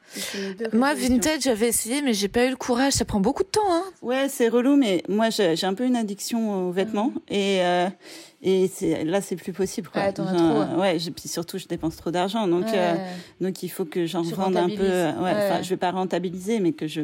Moi, Vinted, j'avais essayé, mais j'ai pas eu le courage. Ça prend beaucoup de temps, hein. Ouais, c'est relou, mais moi, j'ai un peu une addiction aux vêtements et euh, et là, c'est plus possible. Quoi. As Genre, trop, ouais. Ouais, j'ai- puis surtout, je dépense trop d'argent, donc Ouais. euh, donc il faut que j'en Tu vende un peu. Ouais, Ouais. enfin, je vais pas rentabiliser, mais que je,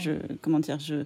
je, comment dire, je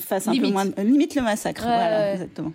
fasse un Limite. peu moins, limite le massacre. Ouais, voilà, ouais. exactement.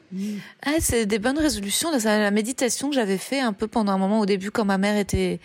Ah, c'est des bonnes résolutions. C'est la méditation que j'avais fait un peu pendant un moment au début quand ma mère était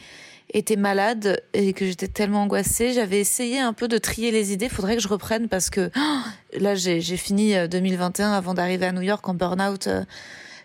était malade et que j'étais tellement angoissée, j'avais essayé un peu de trier les idées. Faudrait que je reprenne parce que oh, là, j'ai fini euh, 2021 avant d'arriver à New York en burn-out euh,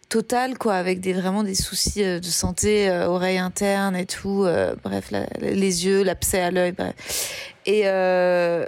total, quoi, avec des vraiment des soucis euh, de santé, euh, oreilles internes et tout. euh, bref, les yeux, l'abcès à l'œil. Et euh,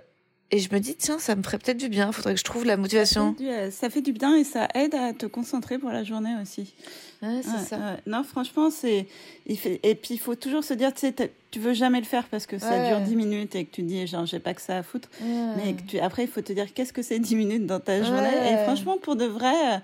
et je me dis tiens, ça me ferait peut-être du bien. Faudrait que je trouve la motivation. Euh, ça fait du bien et ça aide à te concentrer pour la journée aussi. Ouais, c'est ça. ouais. Non, franchement, c'est. il fait- Et puis, il faut toujours se dire, tu sais, tu veux jamais le faire parce que ça dure 10 minutes et que tu dis, genre, j'ai pas que ça à foutre. Mais que tu... après, il faut te dire, qu'est-ce que c'est 10 minutes dans ta journée? Et franchement, pour de vrai, euh,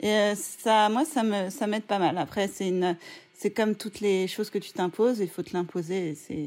et, euh, ça, moi, ça me ça m'aide pas mal. Après, c'est une. C'est comme toutes les choses que tu t'imposes, il faut te l'imposer. C'est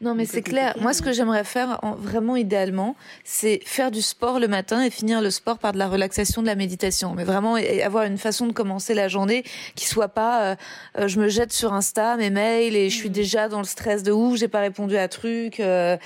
Non, mais c'est clair. Moi, ce que j'aimerais faire, en- vraiment idéalement, c'est faire du sport le matin et finir le sport par de la relaxation, de la méditation. Mais vraiment et- avoir une façon de commencer la journée qui soit pas, euh, euh, je me jette sur Insta, mes mails et je Mm. suis déjà dans le stress de ouf, j'ai pas répondu à truc, euh,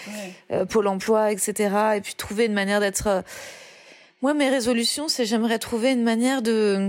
euh, Pôle Emploi, etc. Et puis trouver une manière d'être. Moi, mes résolutions, c'est j'aimerais trouver une manière de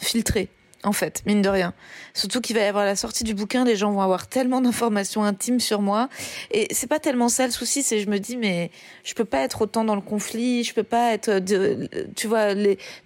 filtrer. En fait, mine de rien. Surtout qu'il va y avoir la sortie du bouquin, les gens vont avoir tellement d'informations intimes sur moi. Et c'est pas tellement ça le souci, c'est je me dis, mais je peux pas être autant dans le conflit, je peux pas être, de, tu vois,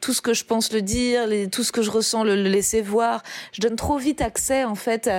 tout ce que je pense le dire, tout ce que je ressens le, laisser voir. Je donne trop vite accès, en fait.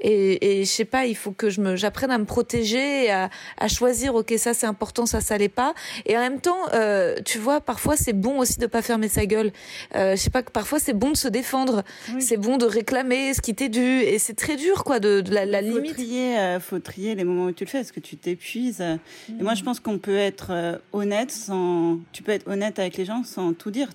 et, et je sais pas, il faut que je me, j'apprenne à me protéger, à, choisir, ok, ça c'est important, ça ça l'est pas. Et en même temps, euh, tu vois, parfois c'est bon aussi de pas fermer sa gueule. Euh, je sais pas, parfois c'est bon de se défendre, c'est bon de réclamer ce qui t'est dû, et c'est très dur, quoi, de, de la, la faut limite. Trier, euh, faut trier les moments où tu le fais, parce que tu t'épuises. Et moi, je pense qu'on peut être euh, honnête sans. Tu peux être honnête avec les gens sans tout dire.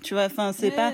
Tu vois, enfin, c'est Ouais. pas.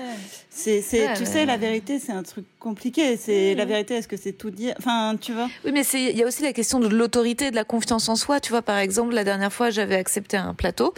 C'est, c'est. Ouais, tu sais, la vérité, c'est un truc compliqué. C'est la vérité. Est-ce que c'est tout dire Enfin, tu vois? Oui, mais c'est il y a aussi la question de l'autorité, de la confiance en soi. Tu vois, par exemple, la dernière fois, j'avais accepté un plateau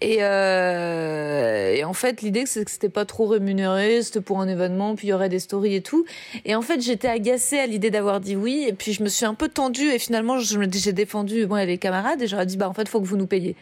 et, euh, et en fait, l'idée c'est que c'était pas trop rémunéré, c'était pour un événement, puis il y aurait des stories et tout. Et en fait, j'étais agacée à l'idée d'avoir dit oui, et puis je me suis un peu tendue et finalement, je me- j'ai défendu moi et les camarades et j'aurais dit bah en fait, faut que vous nous payiez.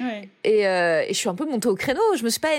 Ouais. Et, euh, et je suis un peu montée au créneau. Je me suis pas,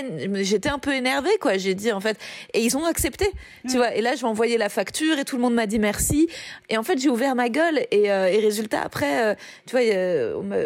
j'étais un peu énervée, quoi. J'ai dit en fait, et ils ont accepté, tu vois. Et là, je vais envoyer la facture et tout le monde m'a dit merci. Et en fait, j'ai ouvert ma gueule et, euh, et résultat après, euh, tu vois,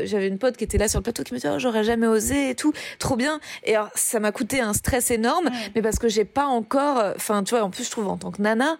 j'avais une pote qui était là sur le plateau qui me dit oh, j'aurais jamais osé et tout, trop bien. Et alors, ça m'a coûté un stress énorme, mais parce que j'ai pas encore, enfin, tu vois, en plus, je trouve en tant que nana.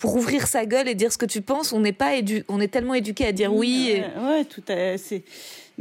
Pour ouvrir sa gueule et dire ce que tu penses, on n'est pas édu on est tellement éduqué à dire oui. et- Ouais, ouais, tout à c'est.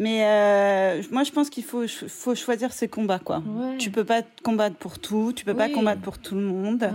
Mais euh, moi, je pense qu'il faut, faut choisir ses combats, quoi. Tu peux pas te combattre pour tout, tu peux pas combattre pour tout le monde.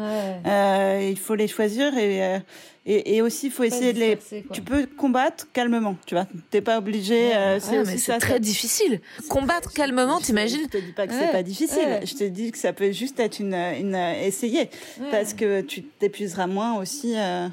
Euh, il faut les choisir et, euh, et, et aussi, il faut essayer de les. quoi. Tu peux combattre calmement, tu vois. T'es pas obligé. euh, c'est Ouais, ça, très ça- difficile. Combattre calmement, t'imagines Je te dis pas que Ouais, c'est pas difficile. ouais. Je te dis que ça peut juste être une, une essayer parce que tu t'épuiseras moins aussi euh,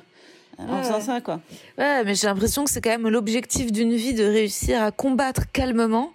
en Ouais. faisant ça, quoi. Ouais, mais j'ai l'impression que c'est quand même l'objectif d'une vie de réussir à combattre calmement.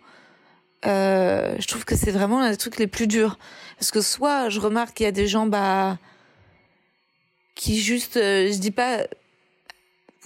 Euh, je trouve que c'est vraiment l'un des trucs les plus durs. Parce que soit je remarque qu'il y a des gens bah, qui juste, euh, je dis pas,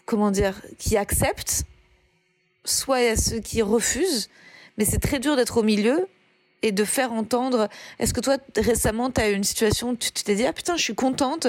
comment dire, qui acceptent, soit il y a ceux qui refusent, mais c'est très dur d'être au milieu. Et de faire entendre. Est-ce que toi, récemment, tu as eu une situation où tu t'es dit, ah putain, je suis contente,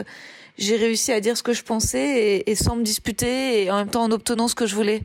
j'ai réussi à dire ce que je pensais et, et, sans me disputer et en même temps en obtenant ce que je voulais?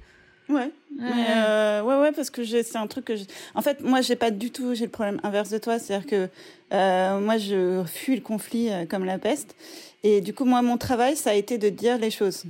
Ouais. Ouais. Euh, ouais, ouais, parce que c'est un truc que. Je... En fait, moi, j'ai pas du tout. J'ai le problème inverse de toi. C'est-à-dire que euh, moi, je fuis le conflit euh, comme la peste. Et du coup, moi, mon travail, ça a été de dire les choses.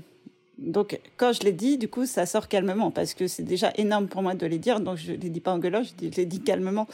Donc, quand je l'ai dit, du coup, ça sort calmement parce que c'est déjà énorme pour moi de les dire. Donc, je les dis pas en gueulant, je, les dis calmement.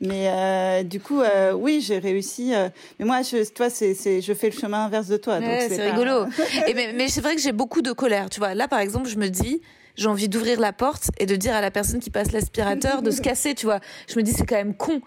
Mais euh, du coup, euh, oui, j'ai réussi. Euh, mais moi, je, toi, c'est, je fais le chemin inverse de toi. Ouais, c'est, c'est rigolo. Et mais, mais c'est vrai que j'ai beaucoup de colère. Tu vois, là, par exemple, je me dis, j'ai envie d'ouvrir la porte et de dire à la personne qui passe l'aspirateur de se casser. Tu vois, je me dis, c'est quand même con.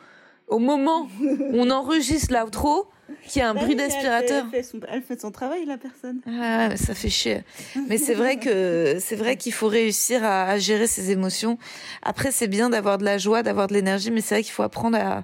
Au moment où on enregistre l'outro, qui a un bruit d'aspirateur. Elle, elle, fait son travail, la personne. Ah, ça fait chier. Mais c'est vrai que c'est vrai qu'il faut réussir à, à, gérer ses émotions. Après, c'est bien d'avoir de la joie, d'avoir de l'énergie, mais c'est vrai qu'il faut apprendre à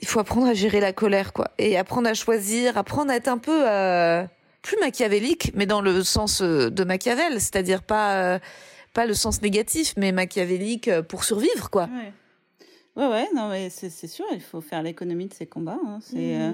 il faut apprendre à gérer la colère, quoi, et apprendre à choisir, apprendre à être un peu euh, plus machiavélique, mais dans le sens euh, de Machiavel, c'est-à-dire pas euh, pas le sens négatif, mais machiavélique pour survivre, quoi. Ouais. Ouais, ouais, non, mais c'est sûr, il faut faire l'économie de ces combats. Hein. C'est, mmh. euh,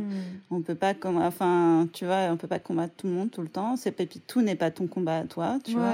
on peut pas, comme, enfin, tu vois, on peut pas combattre tout le monde tout le temps. C'est tout n'est pas ton combat à toi, tu ouais. vois.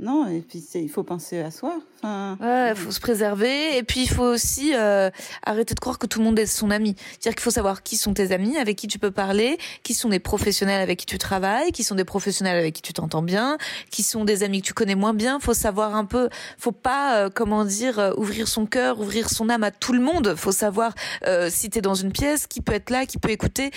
Non, et puis il faut penser à soi. Enfin, ouais, il faut se préserver. Et puis il faut aussi euh, arrêter de croire que tout le monde est son ami. C'est-à-dire qu'il faut savoir qui sont tes amis, avec qui tu peux parler, qui sont des professionnels avec qui tu travailles, qui sont des professionnels avec qui tu t'entends bien, qui sont des amis que tu connais moins bien. Faut savoir un peu, faut pas, euh, comment dire, euh, ouvrir son cœur, ouvrir son âme à tout le monde. Faut savoir euh, si t'es dans une pièce, qui peut être là, qui peut écouter.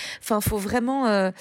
Enfin, faut vraiment euh,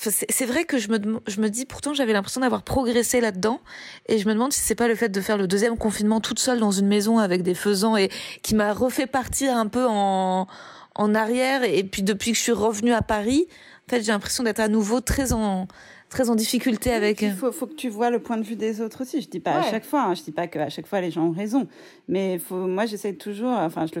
c'est vrai que je me, je me dis, pourtant j'avais l'impression d'avoir progressé là-dedans, et je me demande si c'est pas le fait de faire le deuxième confinement toute seule dans une maison avec des faisans et qui m'a refait partir un peu en, en arrière, et puis depuis que je suis revenue à Paris, en fait j'ai l'impression d'être à nouveau très en très en difficulté avec. Il faut, faut que tu vois le point de vue des autres aussi. Je dis pas ouais. à chaque fois, hein, je dis pas qu'à chaque fois les gens ont raison, mais faut, moi j'essaie toujours, enfin je le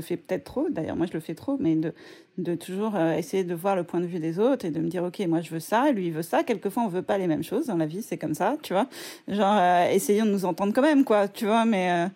fais peut-être trop, d'ailleurs moi je le fais trop, mais de, de toujours euh, essayer de voir le point de vue des autres et de me dire ok moi je veux ça, lui il veut ça. Quelquefois on veut pas les mêmes choses dans la vie, c'est comme ça, tu vois. Genre euh, essayons de nous entendre quand même quoi, tu vois, mais. Euh,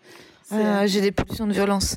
euh, j'ai des pulsions de violence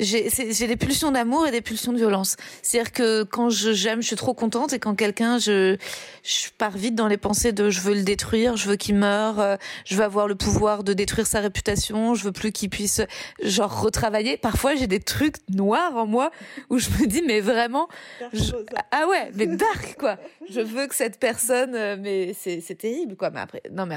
j'ai des pulsions d'amour et des pulsions de violence. C'est-à-dire que quand je j'aime, je suis trop contente et quand quelqu'un, je, je pars vite dans les pensées de je veux le détruire, je veux qu'il meure, euh, je veux avoir le pouvoir de détruire sa réputation, je veux plus qu'il puisse genre retravailler. Parfois, j'ai des trucs noirs en moi où je me dis mais vraiment, je, ah ouais, mais dark quoi. Je veux que cette personne, euh, mais c'est c'est terrible quoi. Mais après, non mais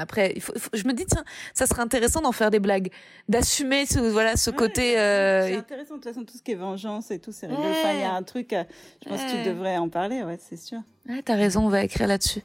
après, il faut, il faut, je me dis tiens, ça serait intéressant d'en faire des blagues, d'assumer ce voilà ce ouais, côté. Euh, de toute façon, tout ce qui est vengeance et tout, c'est rigolo. Enfin, il y a un truc, je pense que tu devrais en parler, ouais, c'est sûr. Ouais, t'as raison, on va écrire là-dessus.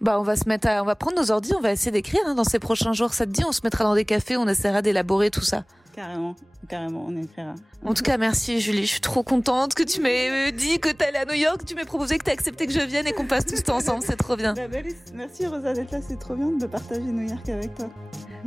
Bah, on va se mettre à, on va prendre nos ordi, on va essayer d'écrire hein, dans ces prochains jours. Ça te dit, on se mettra dans des cafés, on essaiera d'élaborer tout ça. Carrément, carrément, on écrira. En tout cas, merci Julie. Je suis trop contente que tu m'aies dit que t'allais à New York, que tu m'aies proposé, que t'as accepté que je vienne et qu'on passe tout ce temps ensemble. C'est trop bien. Bah, merci Rosa d'être là, c'est trop bien de partager New York avec toi.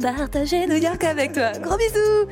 Partager New York avec toi. Gros bisous.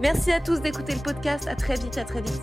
Merci à tous d'écouter le podcast. À très vite, à très vite.